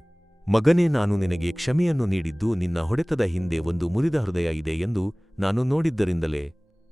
ಮಗನೇ, ನಾನು ನಿನಗೆ ಕ್ಷಮೆಯನ್ನು ನೀಡಿದ್ದು ನಿನ್ನ ಹೊಡೆತದ ಹಿಂದೆ ಒಂದು ಮುರಿದ ಹೃದಯ ಇದೆ ಎಂದು ನಾನು ನೋಡಿದ್ದರಿಂದಲೇ.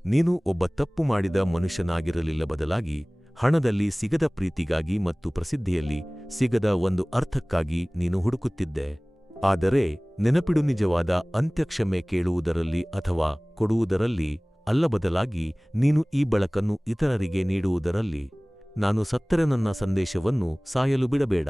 ನೀನು ಒಬ್ಬ ತಪ್ಪು ಮಾಡಿದ ಮನುಷ್ಯನಾಗಿರಲಿಲ್ಲ ಬದಲಾಗಿ, ಹಣದಲ್ಲಿ ಸಿಗದ ಪ್ರೀತಿಗಾಗಿ ಮತ್ತು ಪ್ರಸಿದ್ಧಿಯಲ್ಲಿ ಸಿಗದ ಒಂದು ಅರ್ಥಕ್ಕಾಗಿ ನೀನು ಹುಡುಕುತ್ತಿದ್ದೆ. ಆದರೆ ನೆನಪಿಡು ನಿಜವಾದ ಅಂತ್ಯಕ್ಷಮೆ ಕೇಳುವುದರಲ್ಲಿ ಅಥವಾ ಕೊಡುವುದರಲ್ಲಿ ಅಲ್ಲ ಬದಲಾಗಿ ನೀನು ಈ ಬೆಳಕನ್ನು ಇತರರಿಗೆ ನೀಡುವುದರಲ್ಲಿ. ನಾನು ಸತ್ತರೆ ನನ್ನ ಸಂದೇಶವನ್ನು ಸಾಯಲು ಬಿಡಬೇಡ.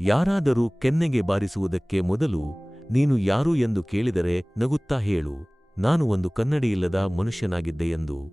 ಯಾರಾದರೂ ಕೆನ್ನೆಗೆ ಬಾರಿಸುವುದಕ್ಕೆ ಮೊದಲು ನೀನು ಯಾರು ಎಂದು ಕೇಳಿದರೆ ನಗುತ್ತಾ ಹೇಳು. ನಾನು ಒಂದು ಕನ್ನಡಿಯಿಲ್ಲದ ಮನುಷ್ಯನಾಗಿದ್ದೆ ಎಂದು.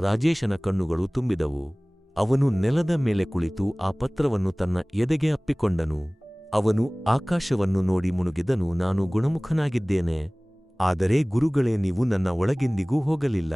ರಾಜೇಶನ ಕಣ್ಣುಗಳು ತುಂಬಿದವು. ಅವನು ನೆಲದ ಮೇಲೆ ಕುಳಿತು ಆ ಪತ್ರವನ್ನು ತನ್ನ ಎದೆಗೆ ಅಪ್ಪಿಕೊಂಡನು. ಅವನು ಆಕಾಶವನ್ನು ನೋಡಿ ಮುಣುಗಿದನು, ನಾನು ಗುಣಮುಖನಾಗಿದ್ದೇನೆ, ಆದರೆ ಗುರುಗಳೇ, ನೀವು ನನ್ನ ಒಳಗೆಂದಿಗೂ ಹೋಗಲಿಲ್ಲ.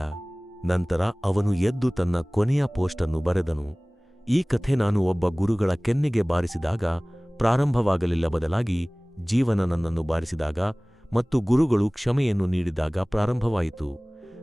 ನಂತರ ಅವನು ಎದ್ದು ತನ್ನ ಕೊನೆಯ ಪೋಸ್ಟನ್ನು ಬರೆದನು. ಈ ಕಥೆ ನಾನು ಒಬ್ಬ ಗುರುಗಳ ಕೆನ್ನೆಗೆ ಬಾರಿಸಿದಾಗ, ಪ್ರಾರಂಭವಾಗಲಿಲ್ಲ ಬದಲಾಗಿ ಜೀವನ ನನ್ನನ್ನು ಬಾರಿಸಿದಾಗ ಮತ್ತು ಗುರುಗಳು ಕ್ಷಮೆಯನ್ನು ನೀಡಿದಾಗ ಪ್ರಾರಂಭವಾಯಿತು.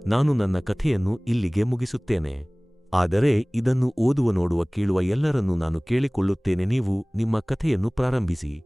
ನಾನು ನನ್ನ ಕಥೆಯನ್ನು ಇಲ್ಲಿಗೆ ಮುಗಿಸುತ್ತೇನೆ. ಆದರೆ ಇದನ್ನು ಓದುವ ನೋಡುವ ಕೇಳುವ ಎಲ್ಲರನ್ನೂ ನಾನು ಕೇಳಿಕೊಳ್ಳುತ್ತೇನೆ. ನೀವು ನಿಮ್ಮ ಕಥೆಯನ್ನು ಪ್ರಾರಂಭಿಸಿ.